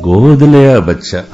गोद लिया बच्चा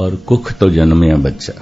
ਔਰ ਕੁੱਖ ਤੋਂ ਜਨਮਿਆ ਬੱਚਾ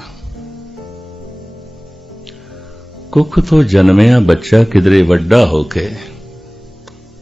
ਕੁੱਖ ਤੋਂ ਜਨਮਿਆ ਬੱਚਾ ਕਿਧਰੇ ਵੱਡਾ ਹੋ ਕੇ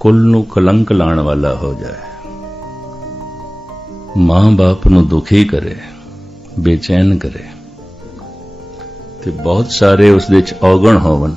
ਕੁੱਲ ਨੂੰ ਕਲੰਕ ਲਾਣ ਵਾਲਾ ਹੋ ਜਾਏ ਮਾਂ-ਬਾਪ ਨੂੰ ਦੁਖੀ ਕਰੇ ਬੇਚੈਨ ਕਰੇ ਤੇ ਬਹੁਤ ਸਾਰੇ ਉਸ ਦੇ ਚ ਔਗਣ ਹੋਵਨ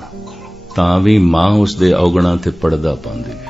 ਤਾਂ ਵੀ ਮਾਂ ਉਸ ਦੇ ਔਗਣਾਂ ਤੇ ਪਰਦਾ ਪਾਉਂਦੀ ਹੈ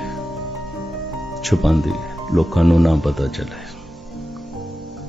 ਛੁਪਾਉਂਦੀ ਹੈ। ਲੋਕਾਂ ਨੂੰ ਨਾ ਪਤਾ ਚੱਲੇ।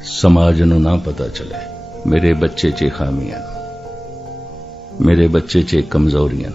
ਸਮਾਜ ਨੂੰ ਨਾ ਪਤਾ ਚੱਲੇ। ਮੇਰੇ ਬੱਚੇ 'ਚ ਖਾਮੀਆਂ ਮੇਰੇ ਬੱਚੇ 'ਚ ਕਮਜ਼ੋਰੀਆਂ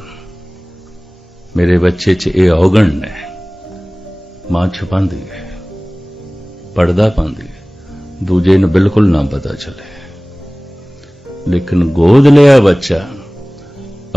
ਮੇਰੇ ਬੱਚੇ 'ਚ ਇਹ ਔਗਣ ਨੇ। ਮਾਂ ਛੁਪਾਉਂਦੀ ਹੈ। ਪਰਦਾ ਪਾਉਂਦੀ ਹੈ। ਦੂਜੇ ਨੂੰ ਬਿਲਕੁਲ ਨਾ ਪਤਾ ਚੱਲੇ। ਲੇਕਿਨ ਗੋਦ ਲਿਆ ਬੱਚਾ,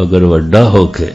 ਅਗਰ ਵੱਡਾ ਹੋ ਕੇ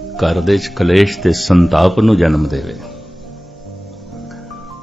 ਘਰ ਦੇ 'ਚ ਕਲੇਸ਼ ਤੇ ਸੰਤਾਪ ਨੂੰ ਜਨਮ ਦੇਵੇ।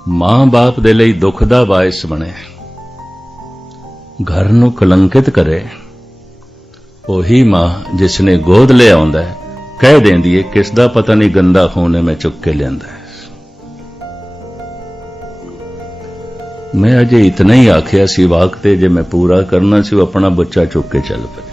ਮਾਂ-ਬਾਪ ਦੇ ਲਈ ਦੁੱਖ ਦਾ ਬਾਇਸ ਬਣੇ। ਘਰ ਨੂੰ ਕਲੰਕਿਤ ਕਰੇ। ਉਹੀ ਮਾਂ ਜਿਸ ਨੇ ਗੋਦ ਲਿਆ ਆਉਂਦਾ ਹੈ, ਕਹਿ ਦਿੰਦੀ ਏ, ਕਿਸ ਦਾ ਪਤਾ ਨਹੀਂ ਗੰਦਾ ਖੂਨ ਹੈ ਮੈਂ ਚੁੱਕ ਕੇ ਲਿਆਂਦਾ ਮੈਂ ਅਜੇ ਇਤਨਾ ਹੀ ਆਖਿਆ ਸੀ ਵਾਕ ਤੇ, ਜੇ ਮੈਂ ਪੂਰਾ ਕਰਨਾ ਸੀ, ਉਹ ਆਪਣਾ ਬੱਚਾ ਚੁੱਕ ਕੇ ਚੱਲ ਪਏ।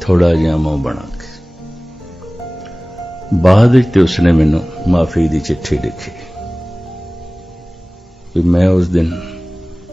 ਥੋੜਾ ਜਿਹਾ ਮੋਹ ਬਣਾ ਬਾਅਦ ਵਿੱਚ ਤੇ ਉਸਨੇ ਮੈਨੂੰ ਮਾਫੀ ਦੀ ਚਿੱਠੀ ਲਿਖੀ। ਕਿ ਮੈਂ ਉਸ ਦਿਨ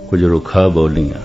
ਕੁਝ ਰੁੱਖਾ ਬੋਲੀਆਂ।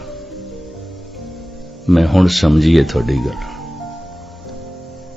ਮੈਂ ਹੁਣ ਸਮਝੀਏ ਤੁਹਾਡੀ ਗੱਲ।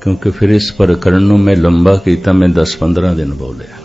ਕਿਉਂਕਿ ਫਿਰ ਇਸ ਪ੍ਰਕਰਨ ਨੂੰ ਮੈਂ ਲੰਬਾ ਕੀਤਾ, ਮੈਂ 10-15 ਦਿਨ ਬੋਲਿਆ।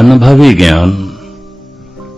ਅਨੁਭਵੀ ਗਿਆਨ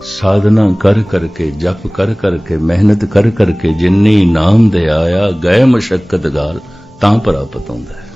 ਸਾਧਨਾ ਕਰ ਕਰਕੇ, ਜਪ ਕਰ ਕਰਕੇ, ਮਿਹਨਤ ਕਰ ਕਰਕੇ ਜਿੰਨੀ ਨਾਮ ਦੇ ਆਇਆ, ਗਏ ਮਸ਼ਕਤ ਗਾਲ ਤਾਂ ਪ੍ਰਾਪਤ ਹੁੰਦਾ ਹੈ।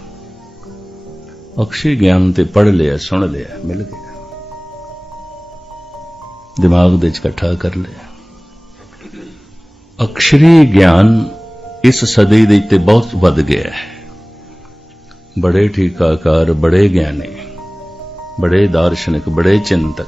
ਅਕਸ਼ੀ ਗਿਆਨ ਤੇ ਪੜ ਲਿਆ, ਸੁਣ ਲਿਆ, ਮਿਲ ਗਿਆ। ਦਿਮਾਗ ਦੇ ਚ ਇਕੱਠਾ ਕਰ ਲਿਆ। ਅਕਸ਼ਰੀ ਗਿਆਨ ਇਸ ਸਦੀ ਦੇ ਤੇ ਬਹੁਤ ਵੱਧ ਗਿਆ ਹੈ। ਬੜੇ ਠੀਕਾਕਾਰ ਬੜੇ ਗਿਆਨੀ, ਬੜੇ ਦਾਰਸ਼ਨਿਕ, ਬੜੇ ਚਿੰਤਕ।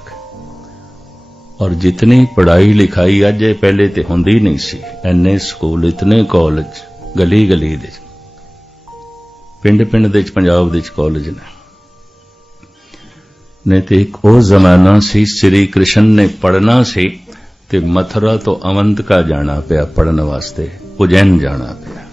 ਔਰ ਜਿਤਨੀ ਪੜਾਈ ਲਿਖਾਈ ਅੱਜ ਇਹ ਪਹਿਲੇ ਤੇ ਹੁੰਦੀ ਨਹੀਂ ਸੀ। ਐਨੇ ਸਕੂਲ, ਇਤਨੇ ਕਾਲਜ ਗਲੀ ਗਲੀ ਦੇ ਪਿੰਡ ਪਿੰਡ ਦੇ ਵਿੱਚ, ਪੰਜਾਬ ਦੇ ਵਿੱਚ ਕਾਲਜ ਨੇ। ਨਹੀਂ ਤੇ ਇੱਕ ਉਹ ਜ਼ਮਾਨਾ ਸੀ, ਸ੍ਰੀ ਕ੍ਰਿਸ਼ਨ ਨੇ ਪੜਨਾ ਸੀ ਤੇ ਮਥੁਰਾ ਤੋਂ ਅਵੰਤਕਾ ਜਾਣਾ ਪਿਆ ਪੜਨ ਵਾਸਤੇ, ਉਜੈਨ ਜਾਣਾ ਪਿਆ।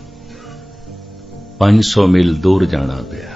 500 ਮੀਲ ਦੂਰ ਜਾਣਾ ਪਿਆ।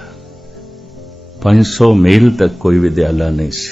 500 ਮੀਲ ਤੱਕ ਕੋਈ ਵਿਦਿਆਲਾ ਨਹੀਂ ਸੀ।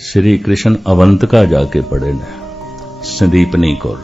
ਸ੍ਰੀ ਕ੍ਰਿਸ਼ਨ ਅਵੰਤਕਾ ਜਾ ਕੇ ਪੜੇ ਨੇ ਸੰਦੀਪਨੀ ਕੋਲ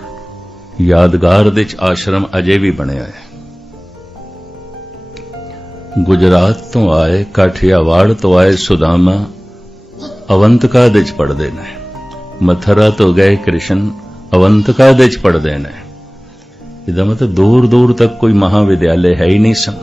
ਯਾਦਗਾਰ ਦੇ ਚ ਆਸ਼ਰਮ ਅਜੇ ਵੀ ਬਣਿਆ ਹੈ। ਗੁਜਰਾਤ ਤੋਂ ਆਏ, ਕਾਠੀਆਵਾੜ ਤੋਂ ਆਏ ਸੁਦਾਮਾ ਅਵੰਤਕਾ ਦੇ ਚ ਪੜਦੇ ਨੇ। ਮਥਰਾ ਤੋਂ ਗਏ ਕ੍ਰਿਸ਼ਨ ਅਵੰਤਕਾ ਦੇ ਚ ਪੜਦੇ ਨੇ। ਇਹਦਾ ਮਤਲਬ ਦੂਰ ਦੂਰ ਤੱਕ ਕੋਈ ਮਹਾਵਿਦਿਆਲੇ ਹੈ ਹੀ ਨਹੀਂ ਸਨ।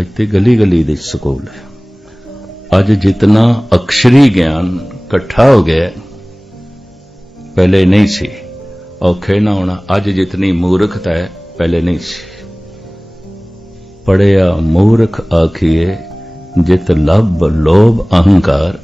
ਅੱਜ ਤੇ ਗਲੀ ਗਲੀ ਦੇ ਸਕੂਲ ਹੈ। ਅੱਜ ਜਿਤਨਾ ਅਕਸ਼ਰੀ ਗਿਆਨ ਇਕੱਠਾ ਹੋ ਗਿਆ ਪਹਿਲੇ ਨਹੀਂ ਸੀ। ਔਖੇ ਨਾ ਹੋਣਾ, ਅੱਜ ਜਿਤਨੀ ਮੂਰਖਤਾ ਹੈ, ਪਹਿਲੇ ਨਹੀਂ ਸੀ। ਪੜਿਆ ਮੂਰਖ ਆਖੀਏ ਜਿਤ ਲਬ ਲੋਭ ਅਹੰਕਾਰ।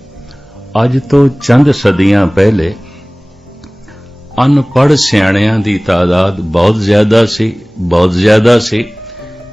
ਅੱਜ ਤੋਂ ਚੰਦ ਸਦੀਆਂ ਪਹਿਲੇ ਅਨਪੜ ਸਿਆਣਿਆਂ ਦੀ ਤਾਦਾਦ ਬਹੁਤ ਜ਼ਿਆਦਾ ਸੀ, ਬਹੁਤ ਜ਼ਿਆਦਾ ਸੀ।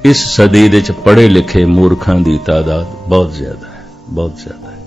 ਇਸ ਸਦੀ ਦੇ ਚ ਪੜ੍ਹੇ ਲਿਖੇ ਮੂਰਖਾਂ ਦੀ ਤਾਦਾਦ ਬਹੁਤ ਜ਼ਿਆਦਾ ਹੈ, ਬਹੁਤ ਜ਼ਿਆਦਾ ਹੈ।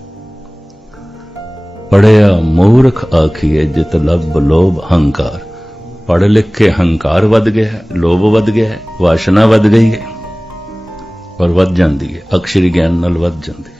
ਪੜਿਆ ਮੂਰਖ ਆਖੀਏ ਜਿਤ ਲਬ ਲੋਭ ਹੰਕਾਰ ਪੜ੍ਹ ਲਿਖ ਕੇ ਹੰਕਾਰ ਵੱਧ ਗਿਆ ਹੈ, ਲੋਭ ਵੱਧ ਗਿਆ ਹੈ, ਵਾਸ਼ਨਾ ਵੱਧ ਗਈ ਹੈ। ਔਰ ਵੱਧ ਜਾਂਦੀ ਹੈ। ਅਕਸ਼ਰੀ ਗਿਆਨ ਨਾਲ ਵੱਧ ਜਾਂਦੀ ਹੈ।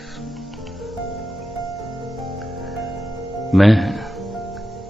ਮੈਂ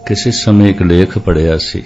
ਕਿਸੇ ਸਮੇਂ ਇੱਕ ਲੇਖ ਪੜਿਆ ਸੀ।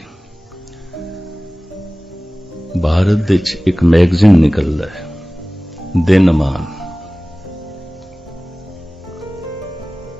ਭਾਰਤ ਵਿੱਚ ਇੱਕ ਮੈਗਜ਼ੀਨ ਨਿਕਲਦਾ ਹੈ। ਦਿਨਮਾਨ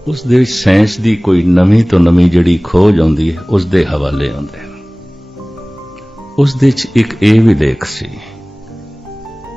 ਉਸ ਦੇ ਵਿੱਚ ਸਾਇੰਸ ਦੀ ਕੋਈ ਨਵੀਂ ਤੋਂ ਨਵੀਂ ਜਿਹੜੀ ਖੋਜ ਆਉਂਦੀ ਹੈ, ਉਸ ਦੇ ਹਵਾਲੇ ਆਉਂਦੇ ਹਨ ਉਸ ਦੇ ਵਿੱਚ ਇੱਕ ਇਹ ਵੀ ਲੇਖ ਸੀ।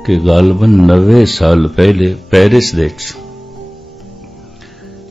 ਕਿ ਗਾਲਬਨ 90 ਸਾਲ ਪਹਿਲੇ ਪੈਰਿਸ ਦੇ ਵਿੱਚ।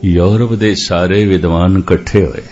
ਯੂਰਪ ਦੇ ਸਾਰੇ ਵਿਦਵਾਨ ਇਕੱਠੇ ਹੋਏ।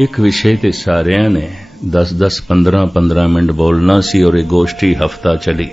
ਇੱਕ ਵਿਸ਼ੇ ਤੇ ਸਾਰਿਆਂ ਨੇ 10-10 15-15 ਮਿੰਟ ਬੋਲਣਾ ਸੀ ਔਰ ਇਹ ਗੋਸ਼ਟੀ ਹਫਤਾ ਚਲੀ।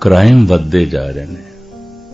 ਕ੍ਰਾਈਮ ਵੱਧਦੇ ਜਾ ਰਹੇ ਨੇ,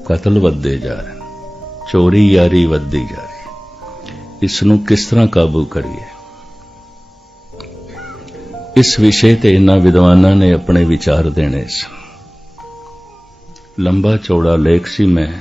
ਕਤਲ ਵੱਧਦੇ ਜਾ ਰਹੇ ਨੇ ਚੋਰੀ ਯਾਰੀ ਵੱਧਦੀ ਜਾ ਰਹੀ। ਇਸ ਨੂੰ ਕਿਸ ਤਰ੍ਹਾਂ ਕਾਬੂ ਕਰੀਏ? ਇਸ ਵਿਸ਼ੇ ਤੇ ਇਹਨਾਂ ਵਿਦਵਾਨਾਂ ਨੇ ਆਪਣੇ ਵਿਚਾਰ ਦੇਣੇ ਸਨ। ਲੰਬਾ ਚੌੜਾ ਲੇਖ ਸੀ, ਮੈਂ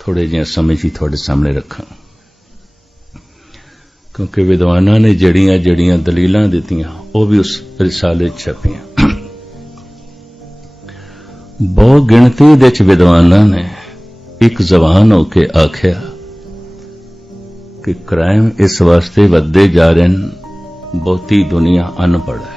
ਥੋੜੇ ਜਿਹਾ ਸਮੇਂ 'ਚ ਹੀ ਤੁਹਾਡੇ ਸਾਹਮਣੇ ਰੱਖਾਂ। ਕਿਉਂਕਿ ਵਿਦਵਾਨਾਂ ਨੇ ਜਿਹੜੀਆਂ ਜਿਹੜੀਆਂ ਦਲੀਲਾਂ ਦਿੱਤੀਆਂ, ਉਹ ਵੀ ਉਸ ਰਿਸਾਲੇ 'ਚ ਛਪੀਆਂ। ਬਹੁ ਗਿਣਤੀ ਦੇ ਚ ਵਿਦਵਾਨਾਂ ਨੇ ਇੱਕ ਜ਼ਬਾਨ ਹੋ ਕੇ ਆਖਿਆ ਕਿ ਕ੍ਰਾਈਮ ਇਸ ਵਾਸਤੇ ਵੱਧਦੇ ਜਾ ਰਹੇ ਨੇ ਬਹੁਤੀ ਦੁਨੀਆ ਅਨਪੜ੍ਹ ਹੈ।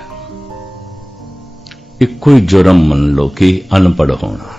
ਇੱਕੋ ਹੀ ਜੁਰਮ ਮੰਨ ਲਓ ਕਿ ਅਨਪੜ੍ਹ ਹੋਣਾ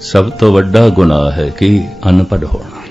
ਸਭ ਤੋਂ ਵੱਡਾ ਗੁਨਾਹ ਹੈ ਕਿ ਅਨਪੜ੍ਹ ਹੋਣਾ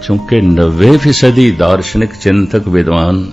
ਕਿਉਂਕਿ 90% ਦਾਰਸ਼ਨਿਕ ਚਿੰਤਕ ਵਿਦਵਾਨ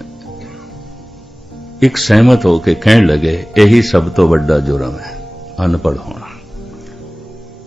ਇੱਕ ਸਹਿਮਤ ਹੋ ਕੇ ਕਹਿਣ ਲੱਗੇ ਇਹੀ ਸਭ ਤੋਂ ਵੱਡਾ ਜੁਰਮ ਹੈ ਅਨਪੜ੍ਹ ਹੋਣਾ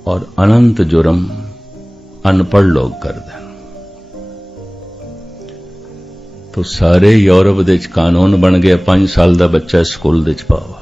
ਔਰ ਅਨੰਤ ਜੁਰਮ ਅਨਪੜ੍ਹ ਲੋਕ ਕਰਦੇ ਹਨ ਤੋ ਸਾਰੇ ਯੂਰਪ ਦੇ ਚ ਕਾਨੂੰਨ ਬਣ ਗਿਆ 5 ਸਾਲ ਦਾ ਬੱਚਾ ਸਕੂਲ ਦੇ ਚ ਪਾਓ।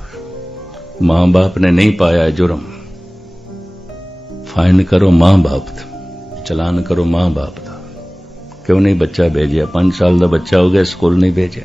ਮਾਂ-ਬਾਪ ਨੇ ਨਹੀਂ ਪਾਇਆ ਜੁਰਮ। ਫਾਈਨ ਕਰੋ ਮਾਂ-ਬਾਪ ਦਾ, ਚਲਾਨ ਕਰੋ ਮਾਂ-ਬਾਪ ਦਾ। ਕਿਉਂ ਨਹੀਂ ਬੱਚਾ ਭੇਜਿਆ? 5 ਸਾਲ ਦਾ ਬੱਚਾ ਹੋ ਗਿਆ, ਸਕੂਲ ਨਹੀਂ ਭੇਜਿਆ।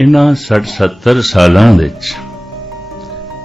ਇਨਾਂ 60 70 ਸਾਲਾਂ ਵਿੱਚ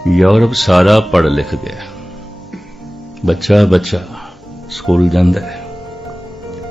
ਯੂਰਪ ਸਾਰਾ ਪੜ ਲਿਖ ਗਿਆ। ਬੱਚਾ ਬੱਚਾ ਸਕੂਲ ਜਾਂਦਾ ਹੈ।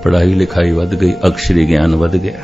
ਪੜ੍ਹਾਈ ਲਿਖਾਈ ਵੱਧ ਗਈ, ਅਕਸ਼ਰੀ ਗਿਆਨ ਵੱਧ ਗਿਆ।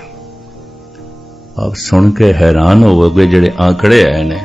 ਆਪ ਸੁਣ ਕੇ ਹੈਰਾਨ ਹੋਵੋਗੇ ਜਿਹੜੇ ਆંકੜੇ ਆਏ ਨੇ,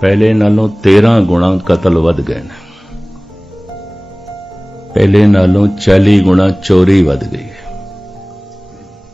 ਪਹਿਲੇ ਨਾਲੋਂ 13 ਗੁਣਾ ਕਤਲ ਵੱਧ ਗਏ ਨੇ। ਪਹਿਲੇ ਨਾਲੋਂ 40 ਗੁਣਾ ਚੋਰੀ ਵੱਧ ਗਈ। ਹੈ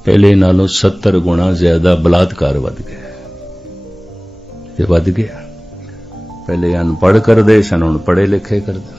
ਪਹਿਲੇ ਨਾਲੋਂ 70 ਗੁਣਾ ਜ਼ਿਆਦਾ ਬਲਾਤਕਾਰ ਵੱਧ ਗਿਆ ਤੇ ਵੱਧ ਗਿਆ। ਪਹਿਲੇ ਅਨਪੜ੍ਹ ਕਰਦੇ ਸਨ, ਹੁਣ ਪੜ੍ਹੇ ਲਿਖੇ ਕਰਦੇ।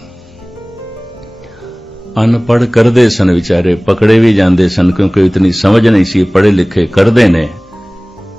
ਅਨਪੜ ਕਰਦੇ ਸਨ ਵਿਚਾਰੇ, ਪਕੜੇ ਵੀ ਜਾਂਦੇ ਸਨ ਕਿਉਂਕਿ ਇਤਨੀ ਸਮਝ ਨਹੀਂ ਸੀ, ਪੜ੍ਹੇ ਲਿਖੇ ਕਰਦੇ ਨੇ।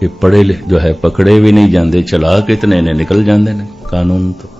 ਇਹ ਪੜ੍ਹੇ ਲਿਖ ਜੋ ਹੈ ਪਕੜੇ ਵੀ ਨਹੀਂ ਜਾਂਦੇ ਚਲਾ ਇਤਨੇ ਨੇ, ਨਿਕਲ ਜਾਂਦੇ ਨੇ। ਕਾਨੂੰਨ ਤੋਂ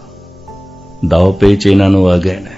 ਦਾਅ ਪੇਚ ਇਹਨਾਂ ਨੂੰ ਆ ਗਏ ਨੇ।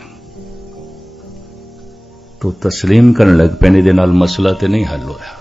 ਤੋ ਤਸਲੀਮ ਕਰਨ ਲੱਗ ਪੈਣੇ ਦੇ ਨਾਲ ਮਸਲਾ ਤੇ ਨਹੀਂ ਹੱਲ ਹੋਇਆ।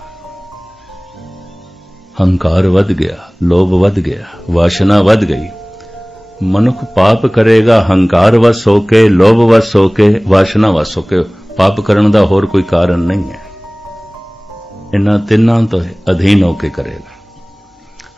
ਹੰਕਾਰ ਵੱਧ ਗਿਆ, ਲੋਭ ਵੱਧ ਗਿਆ, ਵਾਸ਼ਨਾ ਵੱਧ ਗਈ। ਮਨੁੱਖ ਪਾਪ ਕਰੇਗਾ, ਹੰਕਾਰ ਵਸ ਹੋ ਕੇ ਲੋਭ ਵਸ ਹੋ ਕੇ ਵਾਸ਼ਨਾ ਵਸ ਹੋ ਕੇ ਪਾਪ ਕਰਨ ਦਾ ਹੋਰ ਕੋਈ ਕਾਰਨ ਨਹੀਂ ਹੈ। ਇਹਨਾਂ ਤਿੰਨਾਂ ਤੋਂ ਅਧੀਨ ਹੋ ਕੇ ਕਰੇਗਾ।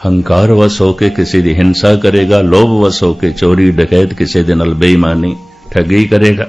ਹੰਕਾਰ ਵਸ ਹੋ ਕੇ ਕਿਸੇ ਦੀ ਹਿੰਸਾ ਕਰੇਗਾ, ਲੋਭ ਵਸ ਹੋ ਕੇ ਚੋਰੀ, ਡਕੈਤ ਕਿਸੇ ਦੇ ਨਾਲ ਬੇਈਮਾਨੀ, ਠੱਗੀ ਕਰੇਗਾ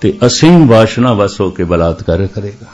ਤੇ ਅਸੀਮ ਵਾਸ਼ਨਾ ਵਸ ਹੋ ਕੇ ਬਲਾਤਕਾਰ ਕਰੇਗਾ।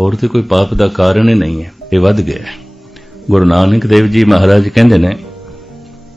ਹੋਰ ਤੇ ਕੋਈ ਪਾਪ ਦਾ ਕਾਰਨ ਹੀ ਨਹੀਂ ਹੈ। ਇਹ ਵੱਧ ਗਿਆ ਗੁਰੂ ਨਾਨਕ ਦੇਵ ਜੀ ਮਹਾਰਾਜ ਕਹਿੰਦੇ ਨੇ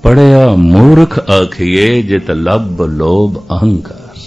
ਪੜਿਆ ਮੂਰਖ ਆਖੀਏ, ਜਿਤ ਲੱਭ ਲੋਭ ਅਹੰਕਾਰ।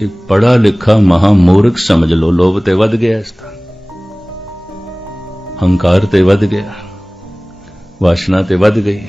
ਇਹ ਪੜਾ ਲਿਖਾ ਮਹਾ ਮੂਰਖ ਸਮਝ ਲੋ ਲੋਭ ਤੇ ਵੱਧ ਗਿਆ ਇਸ ਦਾ ਹੰਕਾਰ ਤੇ ਵੱਧ ਗਿਆ, ਵਾਸ਼ਨਾ ਤੇ ਵੱਧ ਗਈ।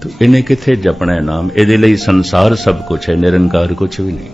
ਤੋ ਇਹਨੇ ਕਿੱਥੇ ਜਪਣਾ ਹੈ ਨਾਮ? ਇਹਦੇ ਲਈ ਸੰਸਾਰ ਸਭ ਕੁਝ ਹੈ, ਨਿਰੰਕਾਰ ਕੁਝ ਵੀ ਨਹੀਂ।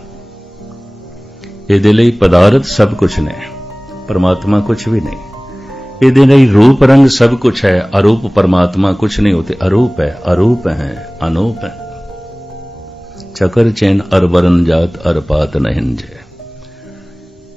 ਇਹਦੇ ਲਈ ਪਦਾਰਥ ਸਭ ਕੁਝ ਨੇ, ਪਰਮਾਤਮਾ ਕੁਝ ਵੀ ਨਹੀਂ। ਇਹਦੇ ਲਈ ਰੂਪ ਰੰਗ ਸਭ ਕੁਝ ਹੈ, ਅਰੂਪ ਪਰਮਾਤਮਾ ਕੁਝ ਨਹੀਂ ਹੋਤੇ ਅਰੂਪ ਹੈ ਅਰੂਪ ਹੈ, ਅਨੂਪ ਹੈ। ਚਕਰ ਚੈਨ ਅਰਬਰਨ ਜਾਤ ਅਰਪਾਤ ਨਹੀਂ ਜੇ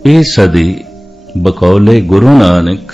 ਇਹ ਸਦੀ ਬਕੌਲੇ ਗੁਰੂ ਨਾਨਕ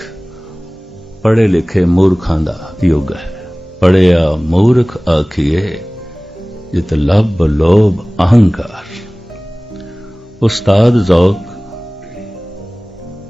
ਪੜੇ ਲਿਖੇ ਮੂਰਖਾਂ ਦਾ ਯੁੱਗ ਹੈ। ਪੜਿਆ ਮੂਰਖ ਆਖੀਏ ਜਿਤ ਲੱਭ ਲੋਭ ਅਹੰਕਾਰ। ਉਸਤਾਦ ਜ਼ੌਕ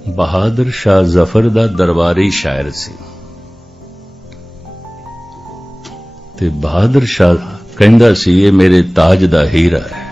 ਬਹਾਦਰ ਸ਼ਾਹ ਜ਼ਫਰ ਦਾ ਦਰਬਾਰੀ ਸ਼ਾਇਰ ਸੀ ਤੇ ਬਹਾਦਰ ਸ਼ਾਹ ਕਹਿੰਦਾ ਸੀ ਇਹ ਮੇਰੇ ਤਾਜ ਦਾ ਹੀਰਾ ਹੈ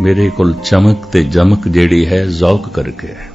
ਮੇਰੇ ਕੋਲ ਚਮਕ ਤੇ ਜਮਕ ਜਿਹੜੀ ਹੈ ਜ਼ੌਕ ਕਰਕੇ ਹੈ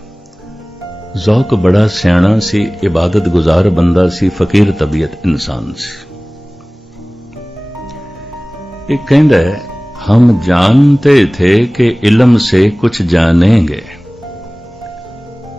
ਜ਼ੌਕ ਬੜਾ ਸਿਆਣਾ ਸੀ ਇਬਾਦਤ ਗੁਜ਼ਾਰ ਬੰਦਾ ਸੀ ਫਕੀਰ ਤਬੀਅਤ ਇਨਸਾਨ ਸੀ ਇਹ ਕਹਿੰਦਾ ਹੈ हम जानते थे कि इल्म से कुछ जानेंगे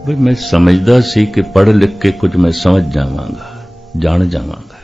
ਵੀ ਮੈਂ ਸਮਝਦਾ ਸੀ ਕਿ ਪੜ੍ਹ ਲਿਖ ਕੇ ਕੁਝ ਮੈਂ ਸਮਝ ਜਾਵਾਂਗਾ, ਜਾਣ ਜਾਵਾਂਗਾ।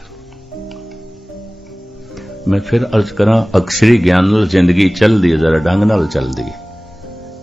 ਮੈਂ ਫਿਰ ਅਰਜ਼ ਕਰਾਂ, ਅਕਸ਼ਰੀ ਗਿਆਨ ਨਾਲ ਜ਼ਿੰਦਗੀ ਚੱਲਦੀ ਹੈ, ਜ਼ਰਾ ਢੰਗ ਨਾਲ ਚੱਲਦੀ ਹੈ।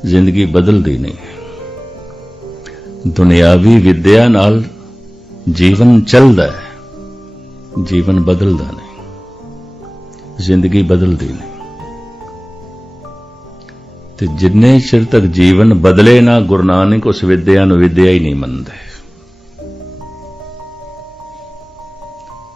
ਜ਼ਿੰਦਗੀ ਬਦਲਦੀ ਨਹੀਂ ਦੁਨਿਆਵੀ ਵਿਦਿਆ ਨਾਲ ਜੀਵਨ ਚੱਲਦਾ ਹੈ, ਜੀਵਨ ਬਦਲਦਾ ਨਹੀਂ। ਜ਼ਿੰਦਗੀ ਬਦਲਦੀ ਨਹੀਂ। ਤੇ ਜਿੰਨੇ ਚਿਰ ਤੱਕ ਜੀਵਨ ਬਦਲੇ ਨਾ ਗੁਰੂ ਨਾਨਕ ਉਸ ਵਿਦਿਆ ਨੂੰ ਵਿਦਿਆ ਹੀ ਨਹੀਂ ਮੰਨਦੇ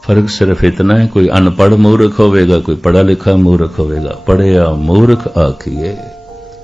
ਫਰਕ ਸਿਰਫ ਇਤਨਾ ਹੈ ਕੋਈ ਅਨਪੜ੍ਹ ਮੂਰਖ ਹੋਵੇਗਾ ਕੋਈ ਪੜ੍ਹਾ ਲਿਖਾ ਮੂਰਖ ਹੋਵੇਗਾ ਪੜਿਆ ਮੂਰਖ ਆਖੀਏ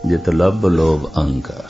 जित लब लोभ अहंकार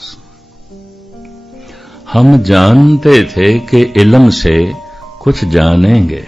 हम जानते थे कि इल्म से कुछ जानेंगे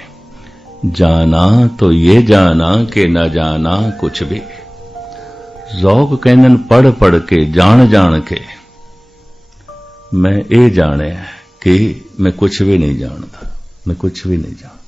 जाना तो ये जाना कि न जाना कुछ भी ਜ਼ੌਕ ਕਹਿੰਦੇ ਨੇ ਪੜ ਪੜ ਕੇ ਜਾਣ ਜਾਣ ਕੇ ਮੈਂ ਇਹ ਜਾਣਿਆ ਕਿ ਮੈਂ ਕੁਝ ਵੀ ਨਹੀਂ ਜਾਣਦਾ ਮੈਂ ਕੁਝ ਵੀ ਨਹੀਂ ਜਾਣਦਾ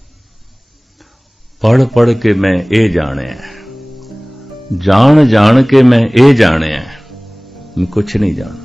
ਪੜ ਪੜ ਕੇ ਮੈਂ ਇਹ ਜਾਣਿਆ ਜਾਣ ਜਾਣ ਕੇ ਮੈਂ ਇਹ ਜਾਣਿਆ ਮੈਂ ਕੁਝ ਨਹੀਂ ਜਾਣਦਾ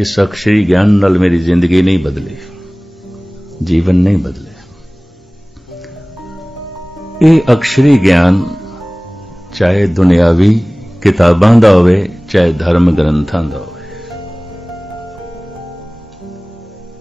ਇਸ ਅਕਸ਼ਰੀ ਗਿਆਨ ਨਾਲ ਮੇਰੀ ਜ਼ਿੰਦਗੀ ਨਹੀਂ ਬਦਲੀ ਜੀਵਨ ਨਹੀਂ ਬਦਲੇ ਇਹ ਅਕਸ਼ਰੀ ਗਿਆਨ ਚਾਹੇ ਦੁਨਿਆਵੀ ਕਿਤਾਬਾਂ ਦਾ ਹੋਵੇ, ਚਾਹੇ ਧਰਮ ਗ੍ਰੰਥਾਂ ਦਾ ਹੋਵੇ।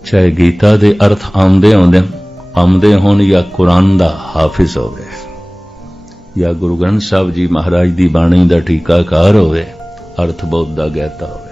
ਚਾਹੇ ਗੀਤਾ ਦੇ ਅਰਥ ਆਉਂਦੇ ਆਉਂਦੇ ਆਉਂਦੇ ਹੋਣ ਜਾਂ ਕੁਰਾਨ ਦਾ ਹਾਫਿਜ਼ ਹੋਵੇ, ਜਾਂ ਗੁਰੂ ਗ੍ਰੰਥ ਸਾਹਿਬ ਜੀ ਮਹਾਰਾਜ ਦੀ ਬਾਣੀ ਦਾ ਟੀਕਾਕਾਰ ਹੋਵੇ, ਅਰਥ ਬੋਧ ਦਾ ਗਹਿਤਾ ਹੋਵੇ,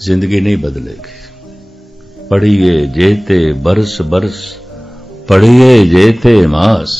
ਜ਼ਿੰਦਗੀ ਨਹੀਂ ਬਦਲੇਗੀ। ਪੜੀਏ ਜੇਤੇ ਬਰਸ ਬਰਸ ਪੜੀਏ ਜੇ ਤੇ ਮਾਸ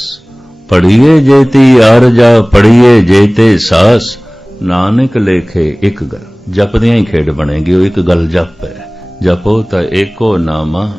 ਪੜੀਏ ਜੇਤੀ ਅਰਜਾ ਪੜੀਏ ਜੇਤੇ ਸਾਸ। ਨਾਨਕ ਲੇਖੇ ਇੱਕ ਗੱਲ ਜਪਦਿਆਂ ਹੀ ਖੇਡ ਬਣੇਗੀ, ਉਹ ਇੱਕ ਗੱਲ ਜਪ ਹੈ। ਜਪੋ ਤਾਂ ਏਕੋ ਨਾਮਾ,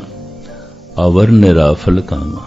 ਅਵਰ ਨਿਰਾਫਲ ਕਾਮਾ।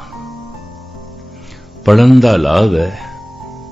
ਪੜਨ ਦਾ ਲਾਭ ਹੈ,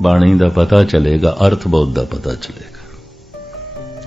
ਬਾਣੀ ਦਾ ਪਤਾ ਚਲੇਗਾ, ਅਰਥ ਬੋਧ ਦਾ ਪਤਾ ਚਲੇਗਾ।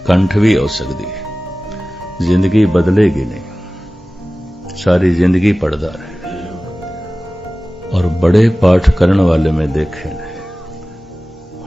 ਕੰਠ ਵੀ ਹੋ ਸਕਦੀ ਹੈ। ਜ਼ਿੰਦਗੀ ਬਦਲੇਗੀ ਨਹੀਂ। ਸਾਰੀ ਜ਼ਿੰਦਗੀ ਪੜਦਾ ਰਹੇ। ਔਰ ਬੜੇ ਪਾਠ ਕਰਨ ਵਾਲੇ ਮੈਂ ਦੇਖੇ ਨੇ।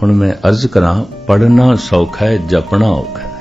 ਹੁਣ ਮੈਂ ਅਰਜ਼ ਕਰਾਂ ਪੜਨਾ ਸੌਖਾ ਹੈ, ਜਪਣਾ ਔਖਾ ਹੈ।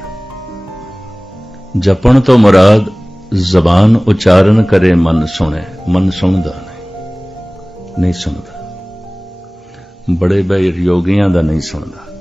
ਜਪਣ ਤੋਂ ਮੁਰਾਦ, ਜ਼ਬਾਨ ਉਚਾਰਨ ਕਰੇ ਮਨ ਸੁਣੇ, ਮਨ ਸੁਣਦਾ ਨਹੀਂ ਨਹੀਂ ਸੁਣਦਾ। ਬੜੇ ਬੜੇ ਯੋਗੀਆਂ ਦਾ ਨਹੀਂ ਸੁਣਦਾ,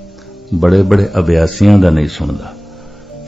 ਬੜੇ ਬੜੇ ਅਭਿਆਸੀਆਂ ਦਾ ਨਹੀਂ ਸੁਣਦਾ।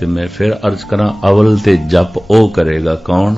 ਤੇ ਮੈਂ ਫਿਰ ਅਰਜ਼ ਕਰਾਂ, ਅਵਲ ਤੇ ਜਪ ਉਹ ਕਰੇਗਾ ਕੌਣ?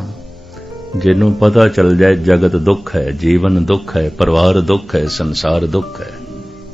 ਜਿਹਨੂੰ ਪਤਾ ਚੱਲ ਜਾਏ ਜਗਤ ਦੁੱਖ ਹੈ, ਜੀਵਨ ਦੁੱਖ ਹੈ, ਪਰਿਵਾਰ ਦੁੱਖ ਹੈ, ਸੰਸਾਰ ਦੁੱਖ ਹੈ,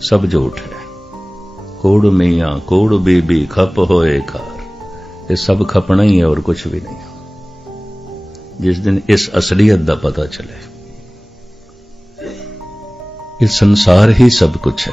ਸਭ ਝੂਠ ਹੈ। ਕੋੜ ਮੀਆਂ, ਕੋੜ ਬੀਬੀ, ਖਪ ਹੋਏ ਖਾਰ, ਇਹ ਸਭ ਖਪਣਾ ਹੀ ਹੈ ਔਰ ਕੁਝ ਵੀ ਨਹੀਂ। ਜਿਸ ਦਿਨ ਇਸ ਅਸਲੀਅਤ ਦਾ ਪਤਾ ਚਲੇ, ਇਹ ਸੰਸਾਰ ਹੀ ਸਭ ਕੁਝ ਹੈ,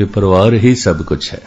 ਇਹ ਪਰਿਵਾਰ ਹੀ ਸਭ ਕੁਝ ਹੈ,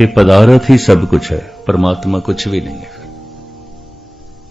ਇਹ ਪਦਾਰਥ ਹੀ ਸਭ ਕੁਝ ਹੈ, ਪਰਮਾਤਮਾ ਕੁਝ ਵੀ ਨਹੀਂ ਹੈ।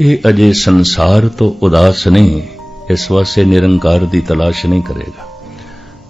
ਇਹ ਅਜੇ ਸੰਸਾਰ ਤੋਂ ਉਦਾਸ ਨਹੀਂ, ਇਸ ਵਾਸਤੇ ਨਿਰੰਕਾਰ ਦੀ ਤਲਾਸ਼ ਨਹੀਂ ਕਰੇਗਾ।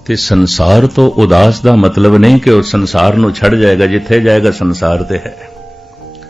ਤੇ ਸੰਸਾਰ ਤੋਂ ਉਦਾਸ ਦਾ ਮਤਲਬ ਨਹੀਂ ਕਿ ਉਹ ਸੰਸਾਰ ਨੂੰ ਛੱਡ ਜਾਏਗਾ, ਜਿੱਥੇ ਜਾਏਗਾ ਸੰਸਾਰ ਤੇ ਹੈ।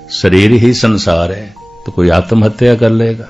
ਸਰੀਰ ਹੀ ਸੰਸਾਰ ਹੈ, ਤਾਂ ਕੋਈ ਆਤਮ ਹੱਤਿਆ ਕਰ ਲਏਗਾ?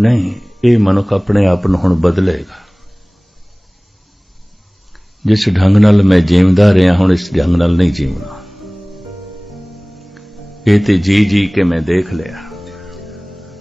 ਨਹੀਂ, ਇਹ ਮਨੁੱਖ ਆਪਣੇ ਆਪ ਨੂੰ ਹੁਣ ਬਦਲੇਗਾ। ਜਿਸ ਢੰਗ ਨਾਲ ਮੈਂ ਜੀਵਦਾ ਰਿਹਾ, ਹੁਣ ਇਸ ਢੰਗ ਨਾਲ ਨਹੀਂ ਜੀਵਣਾ ਇਹ ਤੇ ਜੀ ਜੀ ਕੇ ਮੈਂ ਦੇਖ ਲਿਆ।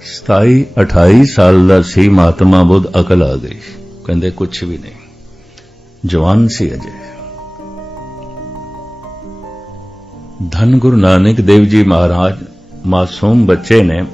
27 28 ਸਾਲ ਦਾ ਸੀ, ਮਹਾਤਮਾ ਬੁੱਧ ਅਕਲ ਆ ਗਈ। ਕਹਿੰਦੇ ਕੁਝ ਵੀ ਨਹੀਂ। ਜਵਾਨ ਸੀ ਅਜੇ। ਧੰਨ ਗੁਰੂ ਨਾਨਕ ਦੇਵ ਜੀ ਮਹਾਰਾਜ, ਮਾਸੂਮ ਬੱਚੇ ਨੇ,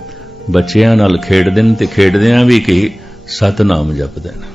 ਬੱਚਿਆਂ ਨਾਲ ਖੇਡਦੇ ਨੇ ਤੇ ਖੇਡਦਿਆਂ ਵੀ ਕੀ ਸਤਨਾਮ ਜਪਦੇ ਨੇ।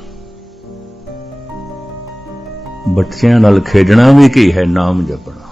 ਬੱਚਿਆਂ ਨਾਲ ਖੇਡਣਾ ਵੀ ਕੀ ਹੈ? ਨਾਮ ਜਪਣਾ।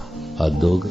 ਹੱਦ ਹੋ ਗਈ।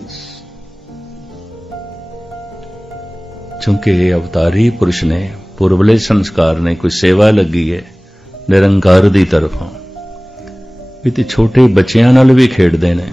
ਚੁੰਕਿ ਇਹ ਅਵਤਾਰੀ ਪੁਰਸ਼ ਨੇ ਪੁਰਬਲੇ ਸੰਸਕਾਰ ਨੇ ਕੋਈ ਸੇਵਾ ਲੱਗੀ ਹੈ ਨਿਰੰਕਾਰ ਦੀ ਤਰਫੋਂ ਇਹ ਤੇ ਛੋਟੇ ਬੱਚਿਆਂ ਨਾਲ ਵੀ ਖੇਡਦੇ ਨੇ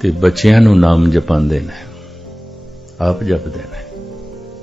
ਤੇ ਬੱਚਿਆਂ ਨੂੰ ਨਾਮ ਜਪਾਉਂਦੇ ਨੇ ਆਪ ਜਪਦੇ ਨੇ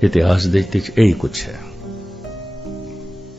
ਇਤਿਹਾਸ ਦੇ ਵਿੱਚ ਇਹ ਕੁਝ ਹੈ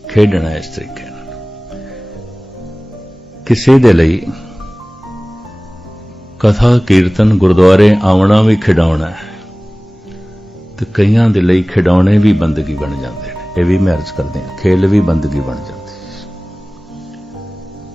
ਖੇਡਣਾ ਇਸ ਤਰੀਕੇ ਨਾਲ ਕਿਸੇ ਦੇ ਲਈ ਕਥਾ ਕੀਰਤਨ ਗੁਰਦੁਆਰੇ ਆਉਣਾ ਵੀ ਖਿਡਾਉਣਾ ਹੈ ਤੇ ਕਈਆਂ ਦੇ ਲਈ ਖਿਡੌਣੇ ਵੀ ਬੰਦਗੀ ਬਣ ਜਾਂਦੇ ਨੇ। ਇਹ ਵੀ ਮੈਂ ਅਰਜ਼ ਕਰਦੇ ਹਾਂ, ਖੇਲ ਵੀ ਬੰਦਗੀ ਬਣ ਜਾਂਦੀ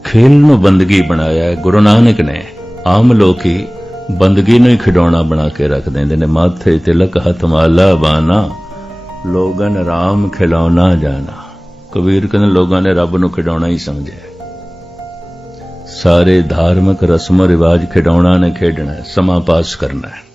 ਖੇਲ ਨੂੰ ਬੰਦਗੀ ਬਣਾਇਆ ਹੈ, ਗੁਰੂ ਨਾਨਕ ਨੇ ਆਮ ਲੋਕੀ ਬੰਦਗੀ ਨੂੰ ਹੀ ਖਿਡੌਣਾ ਬਣਾ ਕੇ ਰੱਖ ਦਿੰਦੇ ਨੇ, ਮਾਥੇ ਤਿਲਕ ਹੱਥ ਮਾਲਾ ਬਾਨਾ, ਲੋਗਨ ਰਾਮ ਖਿਲੌਣਾ ਜਾਣਾ। ਕਬੀਰ ਕਹਿੰਦੇ ਲੋਕਾਂ ਨੇ ਰੱਬ ਨੂੰ ਖਿਡੌਣਾ ਹੀ ਸਮਝਿਆ ਸਾਰੇ ਧਾਰਮਿਕ ਰਸਮ ਰਿਵਾਜ ਖਿਡੌਣਾ ਨੇ ਖੇਡਣਾ ਹੈ, ਸਮਾਂ ਪਾਸ ਕਰਨਾ ਹੈ।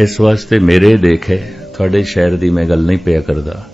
ਇਸ ਵਾਸਤੇ ਮੇਰੇ ਦੇਖੇ ਤੁਹਾਡੇ ਸ਼ਹਿਰ ਦੀ ਮੈਂ ਗੱਲ ਨਹੀਂ ਪਿਆ ਕਰਦਾ।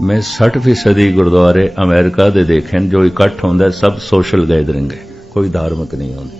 ਮੈਂ 60% ਗੁਰਦੁਆਰੇ ਅਮਰੀਕਾ ਦੇ ਦੇਖੇ ਜੋ ਇਕੱਠ ਹੁੰਦਾ, ਸਭ ਸੋਸ਼ਲ ਗੈਦਰਿੰਗ ਹੈ। ਕੋਈ ਧਾਰਮਿਕ ਨਹੀਂ ਹੁੰਦੀ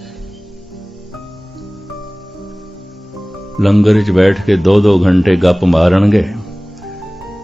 ਲੰਗਰ 'ਚ ਬੈਠ ਕੇ 2-2 ਘੰਟੇ ਗੱਪ ਮਾਰਨਗੇ,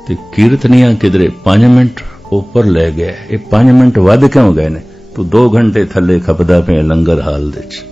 ਤੇ ਕੀਰਤਨੀਆਂ ਕਿਧਰੇ 5 ਮਿੰਟ ਉੱਪਰ ਲੈ ਗਿਆ। ਇਹ 5 ਮਿੰਟ ਵੱਧ ਕਿਉਂ ਗਏ ਨੇ? ਤੂੰ 2 ਘੰਟੇ ਥੱਲੇ ਖਪਦਾ ਪਿਆ ਲੰਗਰ ਹਾਲ ਦੇ ਚ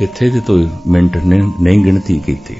ਇੱਥੇ ਤੇ ਤੂੰ ਮਿੰਟ ਨੇ- ਨਹੀਂ ਗਿਣਤੀ ਕੀਤੀ।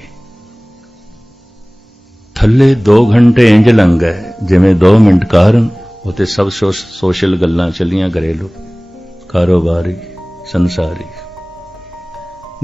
ਥੱਲੇ 2 ਘੰਟੇ ਇੰਜ ਲੰਘ ਗਏ ਜਿਵੇਂ 2 ਮਿੰਟ ਕਾਰਨ ਉਤੇ ਸਭ ਸੋ- ਸੋਸ਼ਲ ਗੱਲਾਂ ਚੱਲੀਆਂ ਘਰੇਲੂ। ਕਾਰੋਬਾਰੀ, ਸੰਸਾਰੀ।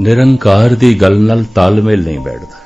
ਨਿਰੰਕਾਰ ਦੀ ਗੱਲ ਨਾਲ ਤਾਲਮੇਲ ਨਹੀਂ ਬੈਠਦਾ।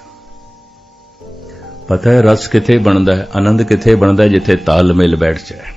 ਪਤਾ ਹੈ ਰਸ ਕਿੱਥੇ ਬਣਦਾ ਹੈ, ਆਨੰਦ ਕਿੱਥੇ ਬਣਦਾ ਹੈ, ਜਿੱਥੇ ਤਾਲਮੇਲ ਬੈਠ ਜਾਏ।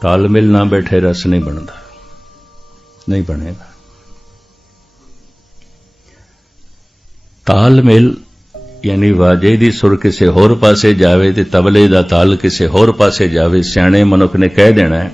ਤਾਲਮੇਲ ਨਾ ਬੈਠੇ ਰਸ ਨਹੀਂ ਬਣਦਾ। ਨਹੀਂ ਬਣੇਗਾ। ਤਾਲਮੇਲ, ਯਾਨੀ ਵਾਜੇ ਦੀ ਸੁਰ ਕਿਸੇ ਹੋਰ ਪਾਸੇ ਜਾਵੇ ਤੇ ਤਬਲੇ ਦਾ ਤਾਲ ਕਿਸੇ ਹੋਰ ਪਾਸੇ ਜਾਵੇ, ਸਿਆਣੇ ਮਨੁੱਖ ਨੇ ਕਹਿ ਦੇਣਾ ਹੈ,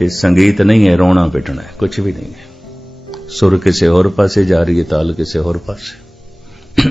ਇਹ ਸੰਗੀਤ ਨਹੀਂ ਹੈ, ਰੋਣਾ ਪਿਟਣਾ ਹੈ ਕੁਝ ਵੀ ਨਹੀਂ ਹੈ। ਸੁਰ ਕਿਸੇ ਹੋਰ ਪਾਸੇ ਜਾ ਰਹੀ ਹੈ, ਤਾਲ ਕਿਸੇ ਹੋਰ ਪਾਸੇ।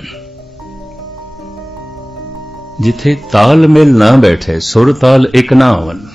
ਜਿੱਥੇ ਤਾਲਮੇਲ ਨਾ ਬੈਠੇ, ਸੁਰ ਤਾਲ ਇੱਕ ਨਾ ਹੋਵਨ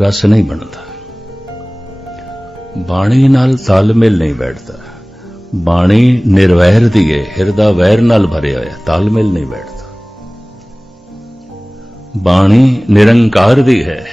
ਰਸ ਨਹੀਂ ਬਣਦਾ। ਬਾਣੀ ਨਾਲ ਤਾਲਮੇਲ ਨਹੀਂ ਬੈਠਦਾ। ਬਾਣੀ ਨਿਰਵੈਰ ਦੀ ਹੈ ਹਿਰਦਾ ਵੈਰ ਨਾਲ ਭਰਿਆ ਹੋਇਆ, ਤਾਲਮੇਲ ਨਹੀਂ ਬੈਠਦਾ। ਬਾਣੀ ਨਿਰੰਕਾਰ ਦੀ ਹੈ,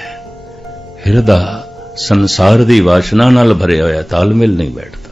ਹਿਰਦਾ ਸੰਸਾਰ ਦੀ ਵਾਸ਼ਨਾ ਨਾਲ ਭਰਿਆ ਹੋਇਆ, ਤਾਲਮੇਲ ਨਹੀਂ ਬੈਠਦਾ।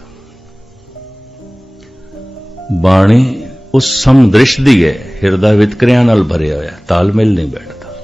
ਬਾਣੀ ਉਸ ਸਮਦ੍ਰਿਸ਼ ਦੀ ਹੈ ਹਿਰਦਾ ਵਿਤਕਰਿਆਂ ਨਾਲ ਭਰਿਆ ਹੋਇਆ, ਤਾਲਮੇਲ ਨਹੀਂ ਬੈਠਦਾ।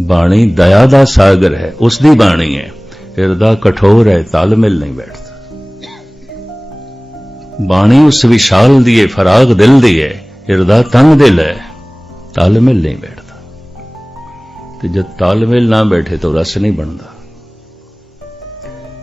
ਬਾਣੀ ਦਇਆ ਦਾ ਸਾਗਰ ਹੈ, ਉਸ ਦੀ ਬਾਣੀ ਹੈ ਹਿਰਦਾ ਕਠੋਰ ਹੈ, ਤਾਲਮੇਲ ਨਹੀਂ ਬੈਠਦਾ। ਬਾਣੀ ਉਸ ਵਿਸ਼ਾਲ ਦੀ ਹੈ ਫਰਾਗ ਦਿਲ ਦੀ ਹੈ ਹਿਰਦਾ ਤੰਗ ਦਿਲ ਹੈ, ਤਾਲਮੇਲ ਨਹੀਂ ਬੈਠਦਾ। ਤੇ ਜਦ ਤਾਲਮੇਲ ਨਾ ਬੈਠੇ ਤਾਂ ਰਸ ਨਹੀਂ ਬਣਦਾ।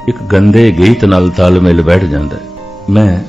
ਇੱਕ ਗੰਦੇ ਗੀਤ ਨਾਲ ਤਾਲਮੇਲ ਬੈਠ ਜਾਂਦਾ ਮੈਂ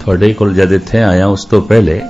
ਤੁਹਾਡੇ ਕੋਲ ਜਦ ਇੱਥੇ ਆਇਆ, ਉਸ ਤੋਂ ਪਹਿਲੇ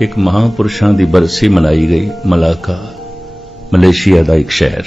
ਇੱਕ ਮਹਾਪੁਰਸ਼ਾਂ ਦੀ ਬਰਸੀ ਮਨਾਈ ਗਈ, ਮਲਾਕਾ, ਮਲੇਸ਼ੀਆ ਦਾ ਇੱਕ ਸ਼ਹਿਰ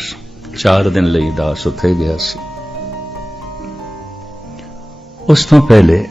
4 ਦਿਨ ਲਈ ਦਾਸ ਉੱਥੇ ਗਿਆ ਸੀ। ਉਸ ਤੋਂ ਪਹਿਲੇ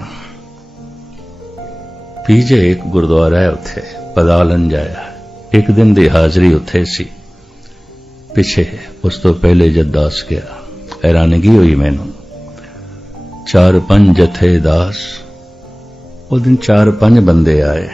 ਪੀਜੇ ਇੱਕ ਗੁਰਦੁਆਰਾ ਹੈ ਉੱਥੇ ਪਦਾਲਨ ਜਾਇਆ ਇੱਕ ਦਿਨ ਦੀ ਹਾਜ਼ਰੀ ਉੱਥੇ ਸੀ। ਪਿਛੇ ਉਸ ਤੋਂ ਪਹਿਲੇ ਜਦ ਦਾਸ ਗਿਆ। ਹੈਰਾਨਗੀ ਹੋਈ ਮੈਨੂੰ। ਚਾਰ ਪੰਜ ਜਥੇ ਦਾਸ, ਉਹ ਦਿਨ ਚਾਰ ਪੰਜ ਬੰਦੇ ਆਏ।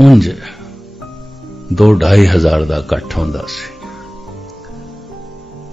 ਉਂਝ ਦੋ ਢਾਈ ਹਜ਼ਾਰ ਦਾ ਇਕੱਠ ਹੁੰਦਾ ਸੀ।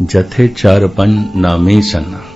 ਜਥੇ ਚਾਰ ਪੰਜ ਨਾਮੀ ਸਨ।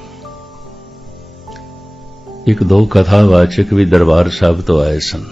ਇੱਕ ਦੋ ਕਥਾ ਵਾਚਕ ਵੀ ਦਰਬਾਰ ਸਾਹਿਬ ਤੋਂ ਆਏ ਸਨ।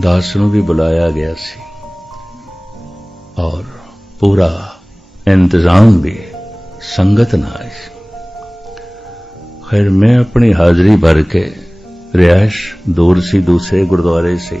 ਦਾਸ ਨੂੰ ਵੀ ਬੁਲਾਇਆ ਗਿਆ ਸੀ। ਔਰ ਪੂਰਾ ਇੰਤਜ਼ਾਮ ਵੀ ਸੰਗਤ ਨਾਲ ਖੈਰ, ਮੈਂ ਆਪਣੀ ਹਾਜ਼ਰੀ ਭਰ ਕੇ ਰਿਆਸ਼ ਦੂਰ ਸੀ, ਦੂਸਰੇ ਗੁਰਦੁਆਰੇ ਸੀ।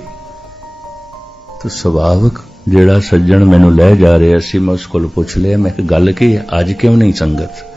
ਤਾਂ ਸੁਭਾਵਕ ਜਿਹੜਾ ਸੱਜਣ ਮੈਨੂੰ ਲੈ ਜਾ ਰਿਹਾ ਸੀ, ਮੈਂ ਉਸ ਕੋਲ ਪੁੱਛ ਲਿਆ, ਮੈਂ ਗੱਲ ਕੀ ਅੱਜ ਕਿਉਂ ਨਹੀਂ ਸੰਗਤ?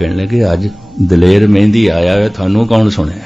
ਕਹਿਣ ਲੱਗੇ, ਅੱਜ ਦਲੇਰ ਮਹਿੰਦੀ ਆਇਆ ਹੋਇਆ ਤੁਹਾਨੂੰ ਕੌਣ ਸੁਣਿਆ?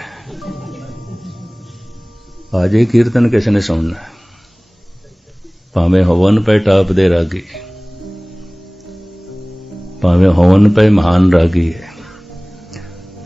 ਅੱਜ ਇਹ ਕੀਰਤਨ ਕਿਸ ਨੇ ਸੁਣਨਾ? ਭਾਵੇਂ ਹਵਨ ਪੈ ਟਾਪ ਦੇ ਰਾਗੀ, ਭਾਵੇਂ ਹਵਨ ਪੈ ਮਹਾਨ ਰਾਗੀ ਹੈ,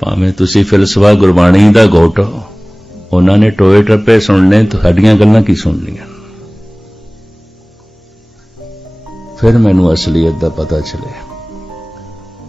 ਭਾਵੇਂ ਤੁਸੀਂ ਫਿਲਸਫਾ ਗੁਰਬਾਣੀ ਦਾ ਘੋਟੋ ਉਹਨਾਂ ਨੇ ਟੋਏ ਟੱਪੇ ਸੁਣਨੇ, ਤੁਹਾਡੀਆਂ ਗੱਲਾਂ ਕੀ ਸੁਣਨੀਆਂ? ਫਿਰ ਮੈਨੂੰ ਅਸਲੀਅਤ ਦਾ ਪਤਾ ਚੱਲਿਆ।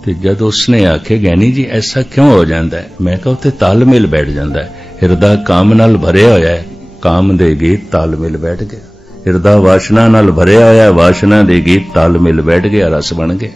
ਤੇ ਜਦ ਉਸਨੇ ਆਖੇ ਗੈਨੀ ਜੀ, ਐਸਾ ਕਿਉਂ ਹੋ ਜਾਂਦਾ ਹੈ? ਮੈਂ ਕਿਹਾ, ਉੱਥੇ ਤਾਲਮੇਲ ਬੈਠ ਜਾਂਦਾ ਹੈ। ਹਿਰਦਾ ਕਾਮ ਨਾਲ ਭਰਿਆ ਹੋਇਆ ਹੈ। ਕਾਮ ਦੇ ਗੀਤ ਤਾਲਮੇਲ ਬੈਠ ਗਿਆ। ਹਿਰਦਾ ਵਾਸ਼ਨਾ ਨਾਲ ਭਰਿਆ ਹੋਇਆ ਹੈ। ਵਾਸ਼ਨਾ ਦੇ ਗੀਤ ਤਾਲਮੇਲ ਬੈਠ ਗਿਆ। ਰਸ ਬਣ ਗਿਆ।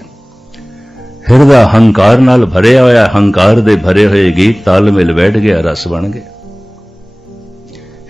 ਹਿਰਦਾ ਹੰਕਾਰ ਨਾਲ ਭਰਿਆ ਹੋਇਆ ਹੰਕਾਰ ਦੇ ਭਰੇ ਹੋਏ ਗੀਤ ਤਾਲਮੇਲ ਬੈਠ ਗਿਆ। ਰਸ ਬਣ ਗਿਆ।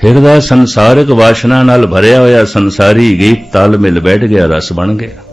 ਹਿਰਦਾ ਸੰਸਾਰਿਕ ਵਾਸ਼ਨਾ ਨਾਲ ਭਰਿਆ ਹੋਇਆ ਸੰਸਾਰੀ ਗੀਤ ਤਾਲਮੇਲ ਬੈਠ ਗਿਆ। ਰਸ ਬਣ ਗਿਆ।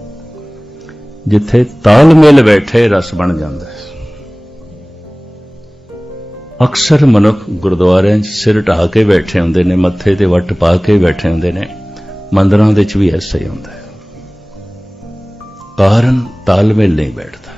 ਜਿੱਥੇ ਤਾਲਮੇਲ ਬੈਠੇ, ਰਸ ਬਣ ਜਾਂਦਾ ਹੈ। ਅਕਸਰ ਮਨੁੱਖ ਗੁਰਦੁਆਰਿਆਂ 'ਚ ਸਿਰ ਢਾ ਕੇ ਬੈਠੇ ਹੁੰਦੇ ਨੇ, ਮੱਥੇ ਤੇ ਵੱਟ ਪਾ ਕੇ ਬੈਠੇ ਹੁੰਦੇ ਨੇ। ਮੰਦਰਾਂ ਦੇ 'ਚ ਵੀ ਐਸਾ ਹੀ ਹੁੰਦਾ ਹੈ। ਕਾਰਨ ਤਾਲਮੇਲ ਨਹੀਂ ਬੈਠਦਾ।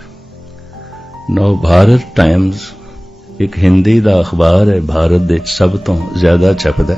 ਨਵ ਭਾਰਤ ਟਾਈਮਜ਼, ਇੱਕ ਹਿੰਦੀ ਦਾ ਅਖਬਾਰ ਹੈ, ਭਾਰਤ ਦੇ ਸਭ ਤੋਂ ਜ਼ਿਆਦਾ ਛਪਦਾ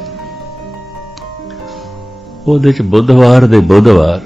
ਉਹਦੇ ਚ ਬੁੱਧਵਾਰ ਦੇ ਬੁੱਧਵਾਰ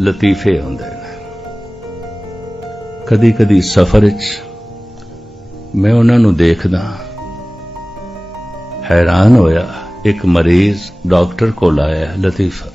ਲਤੀਫੇ ਹੁੰਦੇ ਕਦੀ ਕਦੀ ਸਫ਼ਰ ਵਿੱਚ ਮੈਂ ਉਹਨਾਂ ਨੂੰ ਦੇਖਦਾ ਹੈਰਾਨ ਹੋਇਆ, ਇੱਕ ਮਰੀਜ਼ ਡਾਕਟਰ ਕੋਲ ਆਇਆ, ਲਤੀਫਾ।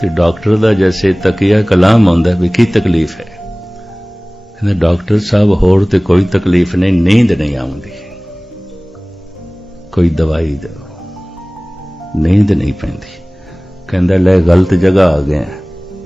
ਤੇ ਡਾਕਟਰ ਦਾ ਜੈਸੇ ਤਕੀਆ ਕਲਾਮ ਆਉਂਦਾ ਵੀ ਕੀ ਤਕਲੀਫ ਹੈ? ਕਹਿੰਦਾ, ਡਾਕਟਰ ਸਾਹਿਬ, ਹੋਰ ਤੇ ਕੋਈ ਤਕਲੀਫ ਨਹੀਂ, ਨੀਂਦ ਨਹੀਂ ਆਉਂਦੀ। ਕੋਈ ਦਵਾਈ ਦਿਓ। ਨੀਂਦ ਨਹੀਂ ਪੈਂਦੀ। ਕਹਿੰਦਾ, ਲੈ, ਗਲਤ ਜਗ੍ਹਾ ਆ ਗਏ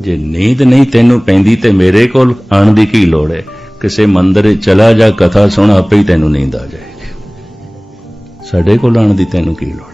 ਜੇ ਨੀਂਦ ਨਹੀਂ ਤੈਨੂੰ ਪੈਂਦੀ ਤੇ ਮੇਰੇ ਕੋਲ ਆਣ ਦੀ ਕੀ ਲੋੜ ਹੈ? ਕਿਸੇ ਮੰਦਰ ਚਲਾ ਜਾ, ਕਥਾ ਸੁਣ, ਆਪੇ ਹੀ ਤੈਨੂੰ ਨੀਂਦ ਆ ਜਾਏਗੀ। ਸਾਡੇ ਕੋਲ ਆਣ ਦੀ ਤੈਨੂੰ ਕੀ ਲੋੜ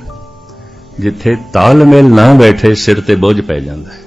ਜਿੱਥੇ ਤਾਲਮੇਲ ਨਾ ਬੈਠੇ, ਸਿਰ ਤੇ ਬੋਝ ਪੈ ਜਾਂਦਾ ਹੈ।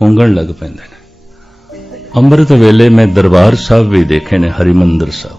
ਉਂਗਣ ਲੱਗ ਪੈਂਦੇ ਨੇ। ਅੰਮ੍ਰਿਤ ਵੇਲੇ ਮੈਂ ਦਰਬਾਰ ਸਾਹਿਬ ਵੀ ਦੇਖੇ ਨੇ, ਹਰਿਮੰਦਰ ਸਾਹਿਬ।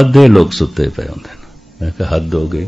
ਅੱਧੇ ਲੋਕ ਸੁੱਤੇ ਪਏ ਹੁੰਦੇ ਨੇ। ਮੈਂ ਕਿਹਾ, ਹੱਦ ਹੋ ਗਈ।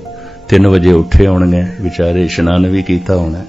3 ਵਜੇ ਉੱਠੇ ਹੋਣਗੇ। ਵਿਚਾਰੇ ਇਸ਼ਨਾਨ ਵੀ ਕੀਤਾ ਹੋਣਾ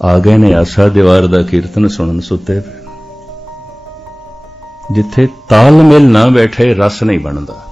ਆ ਗਏ ਨੇ ਆਸਾ ਦੀਵਾਰ ਦਾ ਕੀਰਤਨ ਸੁਣਨ ਸੁੱਤੇ ਪਏ। ਜਿੱਥੇ ਤਾਲਮੇਲ ਨਾ ਬੈਠੇ ਰਸ ਨਹੀਂ ਬਣਦਾ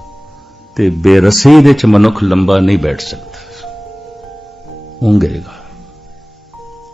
ਤੇ ਬੇਰਸੀ ਦੇ ਚ ਮਨੁੱਖ ਲੰਬਾ ਨਹੀਂ ਬੈਠ ਸਕਦਾ। ਉਂਗੇਗਾ,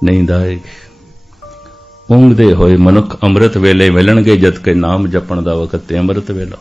ਨੀਂਦ ਆਏਗੀ। ਉਂਗਦੇ ਹੋਏ ਮਨੁੱਖ ਅੰਮ੍ਰਿਤ ਵੇਲੇ ਮਿਲਣਗੇ ਜਦ ਕਿ ਨਾਮ ਜਪਣ ਦਾ ਵਕਤ ਤੇ ਅੰਮ੍ਰਿਤ ਵੇਲਾ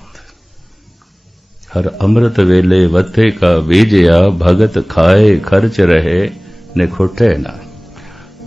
ਹਰ ਅੰਮ੍ਰਿਤ ਵੇਲੇ ਵਤੇ ਕਾ ਵੇਜਿਆ ਭਗਤ ਖਾਏ ਖਰਚ ਰਹੇ, ਨਿਖੋਟੇ ਨਾ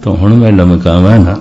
ਤਾਂ ਹੁਣ ਮੈਂ ਲਮਕਾਵਾਂ ਨਾ।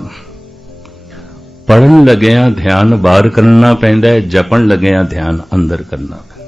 ਪੜਨ ਲੱਗਿਆਂ ਧਿਆਨ ਬਾਹਰ ਕਰਨਾ ਪੈਂਦਾ ਹੈ, ਜਪਣ ਲੱਗਿਆਂ ਧਿਆਨ ਅੰਦਰ ਕਰਨਾ ਪੈਂਦਾ।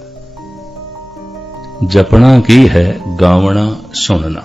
ਜਪਣਾ ਕੀ ਹੈ? ਗਾਵਣਾ, ਸੁਣਨਾ।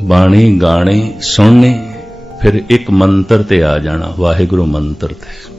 ਬਾਣੀ ਗਾਣੇ, ਸੁਣਨੇ, ਫਿਰ ਇੱਕ ਮੰਤਰ ਤੇ ਆ ਜਾਣਾ, ਵਾਹਿਗੁਰੂ ਮੰਤਰ ਤੇ।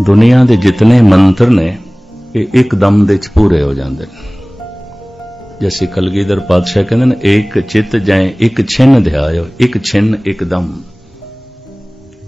ਦੁਨੀਆ ਦੇ ਜਿਤਨੇ ਮੰਤਰ ਨੇ, ਇਹ ਇੱਕਦਮ ਦੇ ਚ ਪੂਰੇ ਹੋ ਜਾਂਦੇ ਨੇ। ਜੈਸੇ ਕਲਗੀਧਰ ਪਾਤਸ਼ਾਹ ਕਹਿੰਦੇ ਨੇ ਇੱਕ ਚਿੱਤ ਜੈ ਇੱਕ ਛਿੰਨ ਧਿਆਇਓ ਇੱਕ ਛਿਨ ਇੱਕਦਮ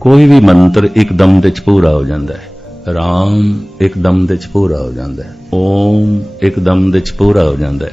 ਕੋਈ ਵੀ ਮੰਤਰ ਇੱਕਦਮ ਦੇ ਚ ਪੂਰਾ ਹੋ ਜਾਂਦਾ ਹੈ ਰਾਮ ਇੱਕਦਮ ਦੇ ਚ ਪੂਰਾ ਹੋ ਜਾਂਦਾ ਹੈ ਓਮ ਇੱਕਦਮ ਦੇ ਚ ਪੂਰਾ ਹੋ ਜਾਂਦਾ ਹੈ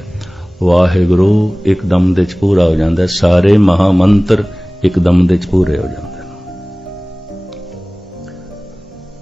ਵਾਹਿਗੁਰੂ ਇੱਕਦਮ ਦੇ ਚ ਪੂਰਾ ਹੋ ਜਾਂਦਾ ਹੈ ਸਾਰੇ ਮਹਾ ਮੰਤਰ ਇੱਕਦਮ ਦੇ ਚ ਪੂਰੇ ਹੋ ਜਾਂਦੇ ਨੇ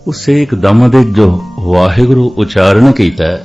ਉਸੇ ਇੱਕਦਮ ਦੇ ਜੋ ਵਾਹਿਗੁਰੂ ਉਚਾਰਨ ਕੀਤਾ ਹੈ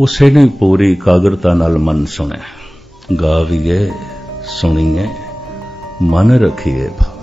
ਉਸੇ ਨੇ ਪੂਰੀ ਇਕਾਗਰਤਾ ਨਾਲ ਮਨ ਸੁਣਿਆ। ਗਾਵੀਏ, ਸੁਣੀਏ, ਮਨ ਰੱਖੀਏ ਭਾਵ।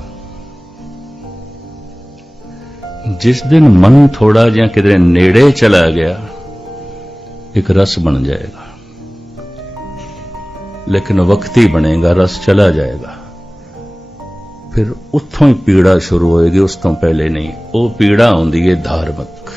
ਜਿਸ ਦਿਨ ਮਨ ਥੋੜਾ ਜਿਹਾ ਕਿਤੇ ਨੇੜੇ ਚਲਾ ਗਿਆ, ਇੱਕ ਰਸ ਬਣ ਜਾਏਗਾ। ਲੇਕਿਨ ਵਕਤੀ ਬਣੇਗਾ, ਰਸ ਚਲਾ ਜਾਏਗਾ। ਫਿਰ ਉੱਥੋਂ ਹੀ ਪੀੜਾ ਸ਼ੁਰੂ ਹੋਏਗੀ, ਉਸ ਤੋਂ ਪਹਿਲੇ ਨਹੀਂ। ਉਹ ਪੀੜਾ ਆਉਂਦੀ ਹੈ ਧਾਰਮਿਕ।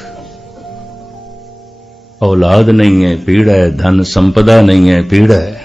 ਔਲਾਦ ਨਹੀਂ ਹੈ, ਪੀੜਾ ਹੈ, ਧਨ ਸੰਪਦਾ ਨਹੀਂ ਹੈ, ਪੀੜਾ ਹੈ।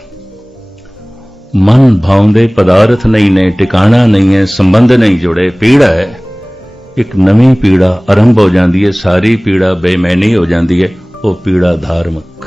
ਮਨ ਭਾਉਂਦੇ ਪਦਾਰਥ ਨਹੀਂ ਨੇ, ਟਿਕਾਣਾ ਨਹੀਂ ਹੈ, ਸੰਬੰਧ ਨਹੀਂ ਜੁੜੇ, ਪੀੜਾ ਹੈ। ਇੱਕ ਨਵੀਂ ਪੀੜਾ ਆਰੰਭ ਹੋ ਜਾਂਦੀ ਹੈ, ਸਾਰੀ ਪੀੜਾ ਬੇਮੈਨੀ ਹੋ ਜਾਂਦੀ ਹੈ, ਉਹ ਪੀੜਾ ਧਾਰਮਿਕ।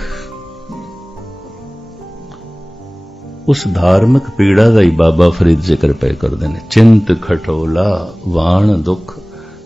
ਉਸ ਧਾਰਮਿਕ ਪੀੜਾ ਦਾ ਹੀ ਬਾਬਾ ਫਰੀਦ ਜ਼ਿਕਰ ਪਏ ਕਰਦੇ ਨੇ, ਚਿੰਤ ਖਟੋਲਾ, ਵਾਣ ਦੁੱਖ,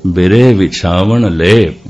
ਬਿਰੇ ਵਿਛਾਵਣ ਲੇਪ।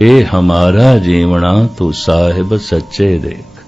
ਇਹ ਹਮਾਰਾ ਜੀਵਣਾ ਤੂੰ ਸਾਹਿਬ ਸੱਚੇ ਦੇਖ।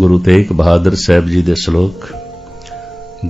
ਗੁਰੂ ਤੇਗ ਬਹਾਦਰ ਸਾਹਿਬ ਜੀ ਦੇ ਸ਼ਲੋਕ,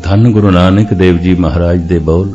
ਧੰਨ ਗੁਰੂ ਨਾਨਕ ਦੇਵ ਜੀ ਮਹਾਰਾਜ ਦੇ ਬੋਲ।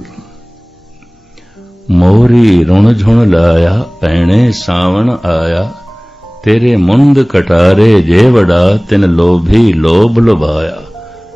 ਮੋਰੀ ਰੁਣ ਝੁਣ ਲਾਇਆ, ਪੈਣੇ ਸਾਵਣ ਆਇਆ, ਤੇਰੇ ਮੁੰਦ ਕਟਾਰੇ ਜੇ ਵੜਾ ਤਿਨ ਲੋਭੀ ਲੋਭ ਲੁਭਾਇਆ।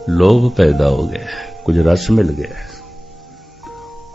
ਲੋਭ ਪੈਦਾ ਹੋ ਗਿਆ, ਕੁਝ ਰਸ ਮਿਲ ਗਿਆ।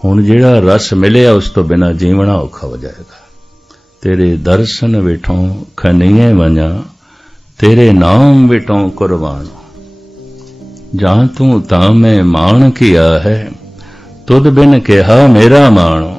ਹੁਣ ਜਿਹੜਾ ਰਸ ਮਿਲਿਆ, ਉਸ ਤੋਂ ਬਿਨਾ ਜੀਵਣਾ ਔਖਾ ਹੋ ਜਾਏਗਾ। ਤੇਰੇ ਦਰਸ਼ਨ ਵਿਠੋਂ ਖਨੀਏ ਵੰਜਾ ਤੇਰੇ ਨਾਮ ਵਿਟੋਂ ਕੁਰਬਾਨ। ਜਾਂ ਤੂੰ ਤਾਂ ਮੈਂ ਮਾਣ ਕੀਆ ਹੈ, ਤੁਧ ਬਿਨ ਕਿਹਾ ਮੇਰਾ ਮਾਣੋ।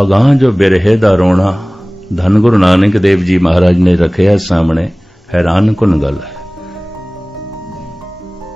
ਅਗਾਂ ਜੋ ਬਿਰਹੇ ਦਾ ਰੋਣਾ, ਧੰਨ ਗੁਰੂ ਨਾਨਕ ਦੇਵ ਜੀ ਮਹਾਰਾਜ ਨੇ ਰੱਖਿਆ ਸਾਹਮਣੇ, ਹੈਰਾਨ ਕੁਨ ਗੱਲ ਹੈ।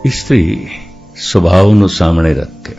ਇਸਤਰੀ ਸੁਭਾਅ ਨੂੰ ਸਾਹਮਣੇ ਰੱਖ ਕੇ,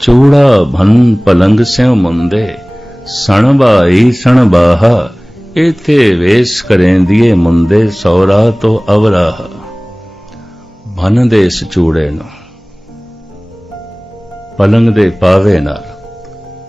ਚੂੜਾ ਭਨ ਪਲੰਗ ਸਿਉ ਮੁੰਦੇ ਸਣ ਬਾਈ ਸਣ ਬਾਹਾ ਇਥੇ ਵੇਸ ਕਰੇਂਦੀਏ ਮੁੰਦੇ ਸੌਰਾ ਤੋਂ ਅਵਰਾਹ। ਭਨ ਦੇ ਇਸ ਚੂੜੇ ਨੂੰ ਪਲੰਗ ਦੇ ਪਾਵੇ ਨਾਲ,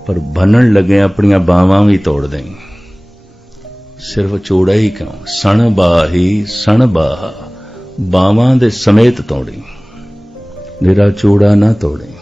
ਪਰ ਬੰਨਣ ਲੱਗੇ ਆਪਣੀਆਂ ਬਾਹਾਂ ਵੀ ਤੋੜ ਦੇਂ ਸਿਰਫ ਚੂੜਾ ਹੀ ਕਿਉਂ? ਸਣ ਬਾਹੀ ਸਣ ਬਾਹ ਬਾਹਾਂ ਦੇ ਸਮੇਤ ਤੋੜੀ। ਮੇਰਾ ਚੂੜਾ ਨਾ ਤੋੜੀ।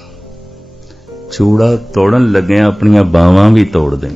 ਚੂੜਾ ਤੋੜਨ ਲੱਗਿਆ ਆਪਣੀਆਂ ਬਾਹਾਂ ਵੀ ਤੋੜ ਦੇਂ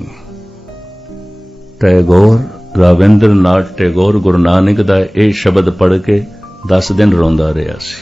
ਟੈਗੋਰ, ਰਾਵਿੰਦਰਨਾਥ ਟੈਗੋਰ ਗੁਰੂ ਨਾਨਕ ਦਾ ਇਹ ਸ਼ਬਦ ਪੜ੍ਹ ਕੇ 10 ਦਿਨ ਰੋਂਦਾ ਰਿਹਾ ਸੀ।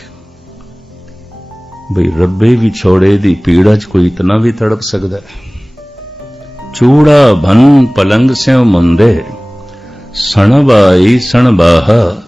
ਬਈ ਰੱਬੇ ਵੀ ਛੋੜੇ ਦੀ ਪੀੜਾ 'ਚ ਕੋਈ ਇਤਨਾ ਵੀ ਤੜਪ ਸਕਦਾ ਹੈ। ਚੂੜਾ ਭਨ ਪਲੰਗ ਸਿਉ ਮੁੰਦੇ ਸਣਬਾਈ ਬਾਈ ਸਣ ਬਾਹਾ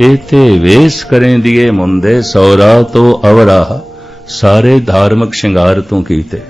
ਇਤੇ ਵੇਸ ਕਰੇ ਦੀਏ ਮੁੰਦੇ, ਸੌਰਾ ਤੋ ਅਵਰਾਹਾ। ਸਾਰੇ ਧਾਰਮਿਕ ਸ਼ਿੰਗਾਰ ਤੋਂ ਕੀਤੇ।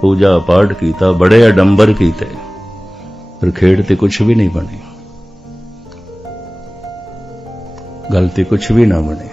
ਪੂਜਾ ਪਾਠ ਕੀਤਾ, ਬੜੇ ਅਡੰਬਰ ਕੀਤੇ। ਪਰ ਖੇਡ ਤੇ ਕੁਝ ਵੀ ਨਹੀਂ ਬਣੀ। ਗਲਤੀ ਕੁਝ ਵੀ ਨਾ ਬਣੇ।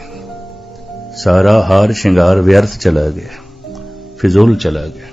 ਸਾਰਾ ਹਾਰ ਸ਼ਿੰਗਾਰ ਵਿਅਰਥ ਚਲਾ ਗਿਆ, ਫਿਜ਼ੂਲ ਚਲਾ ਗਿਆ।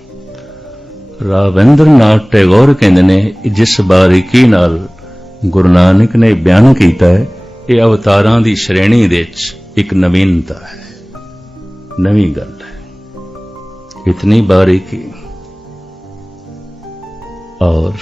ਰਾਵਿੰਦਰ ਨਾਥ ਟੈਗੋਰ ਕਹਿੰਦੇ ਨੇ, ਜਿਸ ਬਾਰੀਕੀ ਨਾਲ ਗੁਰੂ ਨਾਨਕ ਨੇ ਬਿਆਨ ਕੀਤਾ ਹੈ, ਇਹ ਅਵਤਾਰਾਂ ਦੀ ਸ਼੍ਰੇਣੀ ਦੇ ਵਿੱਚ ਇੱਕ ਨਵੀਨਤਾ ਹੈ। ਨਵੀਂ ਗੱਲ। इतनी बारीकी और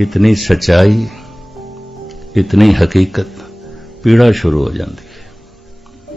इतनी सच्चाई इतनी हकीकत ਪੀੜਾ ਸ਼ੁਰੂ ਹੋ ਜਾਂਦੀ ਹੈ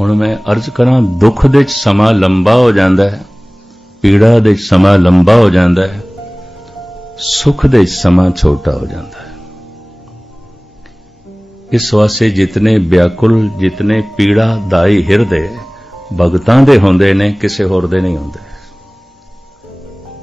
ਹੁਣ ਮੈਂ ਅਰਜ਼ ਕਰਾਂ ਦੁੱਖ ਦੇ ਵਿੱਚ ਸਮਾਂ ਲੰਬਾ ਹੋ ਜਾਂਦਾ ਹੈ ਪੀੜਾ ਦੇ ਵਿੱਚ ਸਮਾਂ ਲੰਬਾ ਹੋ ਜਾਂਦਾ ਹੈ ਸੁਖ ਦੇ ਵਿੱਚ ਸਮਾਂ ਛੋਟਾ ਹੋ ਜਾਂਦਾ ਹੈ ਇਸ ਵਾਸਤੇ ਜਿਤਨੇ ਵਿਆਕੁਲ ਜਿਤਨੇ ਪੀੜਾ ਦਾਈ ਹਿਰਦੇ ਭਗਤਾਂ ਦੇ ਹੁੰਦੇ ਨੇ, ਕਿਸੇ ਹੋਰ ਦੇ ਨਹੀਂ ਹੁੰਦੇ।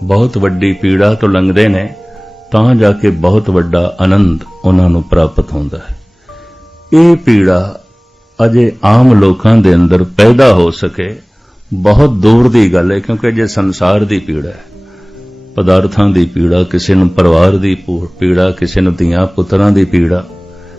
ਬਹੁਤ ਵੱਡੀ ਪੀੜਾ ਤੋਂ ਲੰਘਦੇ ਨੇ, ਤਾਂ ਜਾ ਕੇ ਬਹੁਤ ਵੱਡਾ ਆਨੰਦ ਉਹਨਾਂ ਨੂੰ ਪ੍ਰਾਪਤ ਹੁੰਦਾ ਹੈ। ਇਹ ਪੀੜਾ ਅਜੇ ਆਮ ਲੋਕਾਂ ਦੇ ਅੰਦਰ ਪੈਦਾ ਹੋ ਸਕੇ, ਬਹੁਤ ਦੂਰ ਦੀ ਗੱਲ ਹੈ, ਕਿਉਂਕਿ ਜੇ ਸੰਸਾਰ ਦੀ ਪੀੜਾ ਹੈ। ਪਦਾਰਥਾਂ ਦੀ ਪੀੜਾ, ਕਿਸੇ ਨੂੰ ਪਰਿਵਾਰ ਦੀ ਪੀੜਾ, ਕਿਸੇ ਨੂੰ ਧੀਆਂ ਪੁੱਤਰਾਂ ਦੀ ਪੀੜਾ,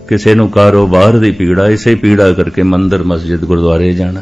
ਕਿਸੇ ਨੂੰ ਕਾਰੋਬਾਰ ਦੀ ਪੀੜਾ, ਇਸੇ ਪੀੜਾ ਕਰਕੇ ਮੰਦਰ, ਮਸਜਿਦ, ਗੁਰਦੁਆਰੇ ਜਾਣਾ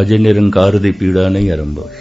ਅਜੇ ਨਿਰੰਕਾਰ ਦੀ ਪੀੜਾ ਨਹੀਂ ਆਰੰਭ ਹੋਈ।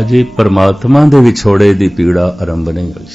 ਅਜੇ ਪਰਮਾਤਮਾ ਦੇ ਵਿਛੋੜੇ ਦੀ ਪੀੜਾ ਆਰੰਭ ਨਹੀਂ ਹੋਈ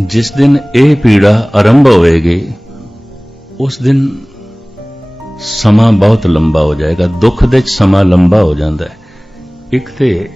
ਜਿਸ ਦਿਨ ਇਹ ਪੀੜਾ ਆਰੰਭ ਹੋਵੇਗੀ, ਉਸ ਦਿਨ ਸਮਾਂ ਬਹੁਤ ਲੰਬਾ ਹੋ ਜਾਏਗਾ। ਦੁੱਖ ਦੇ ਸਮਾਂ ਲੰਬਾ ਹੋ ਜਾਂਦਾ ਹੈ। ਇੱਕ ਤੇ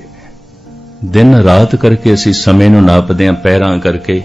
ਦਿਨ ਰਾਤ ਕਰਕੇ ਅਸੀਂ ਸਮੇਂ ਨੂੰ ਨਾਪਦੇ ਹਾਂ, ਪੈਰਾਂ ਕਰਕੇ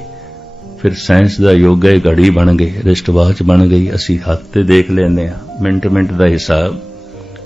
ਫਿਰ ਸਾਇੰਸ ਦਾ ਯੁੱਗ ਹੈ ਘੜੀ ਬਣ ਗਈ ਰਿਸ਼ਟਵਾਚ ਬਣ ਗਈ, ਅਸੀਂ ਹੱਥ ਤੇ ਦੇਖ ਲੈਂਦੇ ਹਾਂ। ਮਿੰਟ ਮਿੰਟ ਦਾ ਹਿਸਾਬ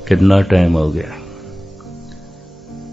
ਕਿੰਨਾ ਟਾਈਮ ਹੋ ਗਿਆ।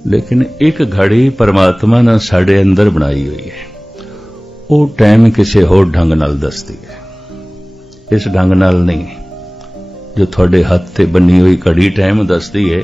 ਲੇਕਿਨ ਇੱਕ ਘੜੀ ਪਰਮਾਤਮਾ ਨੇ ਸਾਡੇ ਅੰਦਰ ਬਣਾਈ ਹੋਈ ਹੈ। ਉਹ ਟਾਈਮ ਕਿਸੇ ਹੋਰ ਢੰਗ ਨਾਲ ਦੱਸਦੀ ਹੈ। ਇਸ ਢੰਗ ਨਾਲ ਨਹੀਂ, ਜੋ ਤੁਹਾਡੇ ਹੱਥ ਤੇ ਬੰਨੀ ਹੋਈ ਘੜੀ ਟਾਈਮ ਦੱਸਦੀ ਹੈ,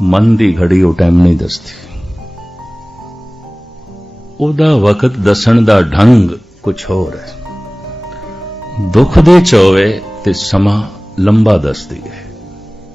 ਮਨ ਦੀ ਘੜੀ ਉਹ ਟਾਈਮ ਨਹੀਂ ਦੱਸਦੀ। ਉਹਦਾ ਵਕਤ ਦੱਸਣ ਦਾ ਢੰਗ ਕੁਝ ਹੋਰ ਹੈ। ਦੁੱਖ ਦੇ ਚੋਵੇ ਤੇ ਸਮਾਂ ਲੰਬਾ ਦੱਸਦੀ ਹੈ।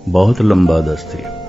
ਬਹੁਤ ਲੰਬਾ ਦੱਸਦੀ ਹੈ।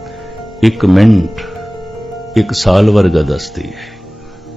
ਇੱਕ ਮਿੰਟ, ਇੱਕ ਸਾਲ ਵਰਗਾ ਦੱਸਦੀ ਹੈ।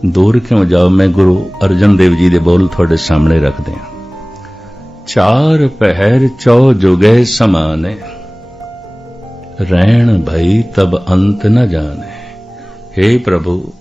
ਦੂਰ ਕਿਉਂ ਜਾਓ? ਮੈਂ ਗੁਰੂ ਅਰਜਨ ਦੇਵ ਜੀ ਦੇ ਬੋਲ ਤੁਹਾਡੇ ਸਾਹਮਣੇ ਰੱਖਦੇ ਹਾਂ। ਚਾਰ ਪਹਿਰ ਚੌ ਜੁਗੇ ਸਮਾਨੇ। ਰਹਿਣ ਭਈ ਤਬ ਅੰਤ ਨ ਜਾਣੇ। हे ਪ੍ਰਭੂ,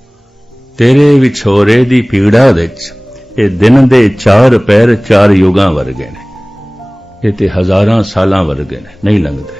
ਤੇਰੇ ਵਿਛੋਰੇ ਦੀ ਪੀੜਾ ਵਿੱਚ ਇਹ ਦਿਨ ਦੇ ਚਾਰ ਪੈਰ ਚਾਰ ਯੁਗਾਂ ਵਰਗੇ ਨੇ। ਇਹ ਤੇ ਹਜ਼ਾਰਾਂ ਸਾਲਾਂ ਵਰਗੇ ਨੇ, ਨਹੀਂ ਲੰਘਦੇ।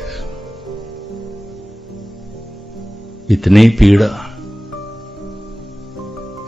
ਇਤਨੀ ਪੀੜਾ।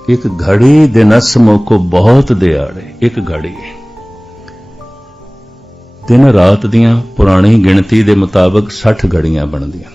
ਇੱਕ ਘੜੀ ਦੇ ਨਸਮੋ ਕੋ ਬਹੁਤ ਦਿਹਾੜੇ, ਇੱਕ ਘੜੀ। ਦਿਨ ਰਾਤ ਦੀਆਂ ਪੁਰਾਣੀ ਗਿਣਤੀ ਦੇ ਮੁਤਾਬਕ 60 ਘੜੀਆਂ ਬਣਦੀਆਂ।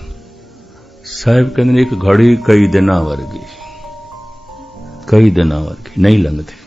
ਸਾਹਿਬ ਕਹਿੰਦੇ ਨੇ ਇੱਕ ਘੜੀ ਕਈ ਦਿਨਾਂ ਵਰਗੀ, ਕਈ ਦਿਨਾਂ ਵਰਗੀ, ਨਹੀਂ ਲੰਘਦੀ।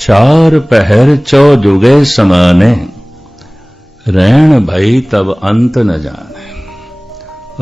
ਚਾਰ ਪਹਿਰ ਚੌ ਜੁਗੇ ਸਮਾਨੇ। ਰਹਿਣ ਭਈ ਤਬ ਅੰਤ ਨ ਜਾਣੇ।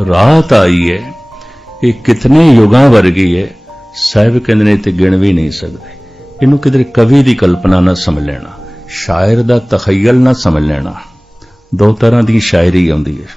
ਰਾਤ ਆਈ ਹੈ ਇਹ ਕਿਤਨੇ ਯੁਗਾਂ ਵਰਗੀ ਹੈ ਸਾਹਿਬ ਕਹਿੰਦੇ ਨੇ ਤੇ ਗਿਣ ਵੀ ਨਹੀਂ ਸਕਦੇ। ਇਹਨੂੰ ਕਿਧਰੇ ਕਵੀ ਦੀ ਕਲਪਨਾ ਨਾ ਸਮਝ ਲੈਣਾ, ਸ਼ਾਇਰ ਦਾ ਤਖਯਲ ਨਾ ਸਮਝ ਲੈਣਾ। ਦੋ ਤਰ੍ਹਾਂ ਦੀ ਸ਼ਾਇਰੀ ਆਉਂਦੀ ਹੈ।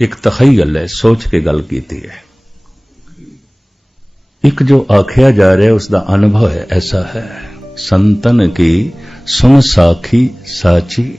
ਇੱਕ ਤਖਯਲ ਹੈ, ਸੋਚ ਕੇ ਗੱਲ ਕੀਤੀ ਹੈ। ਇੱਕ ਜੋ ਆਖਿਆ ਜਾ ਰਿਹਾ ਉਸ ਦਾ ਅਨੁਭਵ ਹੈ, ਐਸਾ ਹੈ। ਸੰਤਨ ਕੀ ਸੁਨ ਸਾਖੀ ਸਾਚੀ,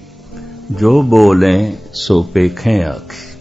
ਜੋ ਬੋਲੇ ਸੋ ਪੇਖੇ ਆਖੀ।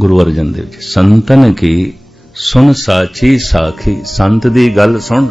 ਗੁਰੂ ਅਰਜਨ ਦੇਵ ਜੀ, ਸੰਤਨ ਕੀ ਸੁਨ ਸਾਚੀ ਸਾਖੀ, ਸੰਤ ਦੀ ਗੱਲ ਸੁਣ।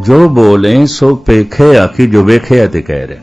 ਜੋ ਬੋਲੇ ਸੋ ਪੇਖੇ ਆਖੀ, ਜੋ ਵੇਖਿਆ ਤੇ ਕਹਿ ਰਹੇ।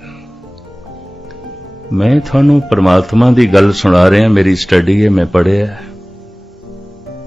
ਮੈਂ ਤੁਹਾਨੂੰ ਪ੍ਰਮਾਤਮਾ ਦੀ ਗੱਲ ਸੁਣਾ ਰਿਹਾ, ਮੇਰੀ ਸਟੱਡੀ ਹੈ, ਮੈਂ ਪੜ੍ਹਿਆ।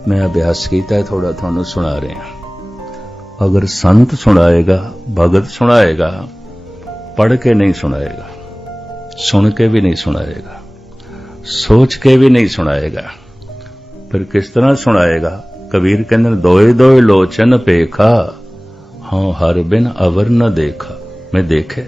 ਮੈਂ ਅਭਿਆਸ ਕੀਤਾ ਥੋੜਾ ਤੁਹਾਨੂੰ ਸੁਣਾ ਰਿਹਾ। ਅਗਰ ਸੰਤ ਸੁਣਾਏਗਾ ਭਗਤ ਸੁਣਾਏਗਾ ਪੜ੍ਹ ਕੇ ਨਹੀਂ ਸੁਣਾਏਗਾ ਸੁਣ ਕੇ ਵੀ ਨਹੀਂ ਸੁਣਾਏਗਾ ਸੋਚ ਕੇ ਵੀ ਨਹੀਂ ਸੁਣਾਏਗਾ ਫਿਰ ਕਿਸ ਤਰ੍ਹਾਂ ਸੁਣਾਏਗਾ? ਕਬੀਰ ਕਹਿੰਦੇ ਨੇ, ਦੋਏ ਦੋਏ ਲੋਚਨ ਪੇਖਾ ਹਾਂ ਹਰ ਬਿਨ ਅਵਰ ਨ ਦੇਖਾ। ਮੈਂ ਦੇਖਿਆ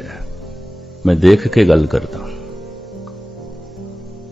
ਮੈਂ ਦੇਖ ਕੇ ਗੱਲ ਕਰਦਾ।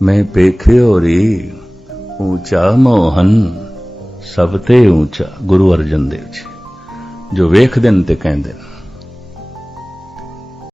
ਮੈਂ ਪੇਖਿਓ ਰੀ ਉੱਚਾ ਮੋਹਨ ਸਭ ਤੇ ਉੱਚਾ ਗੁਰੂ ਅਰਜਨ ਦੇਵ ਜੀ। ਜੋ ਵੇਖਦੇ ਨੇ ਤੇ ਕਹਿੰਦੇ ਨੇ।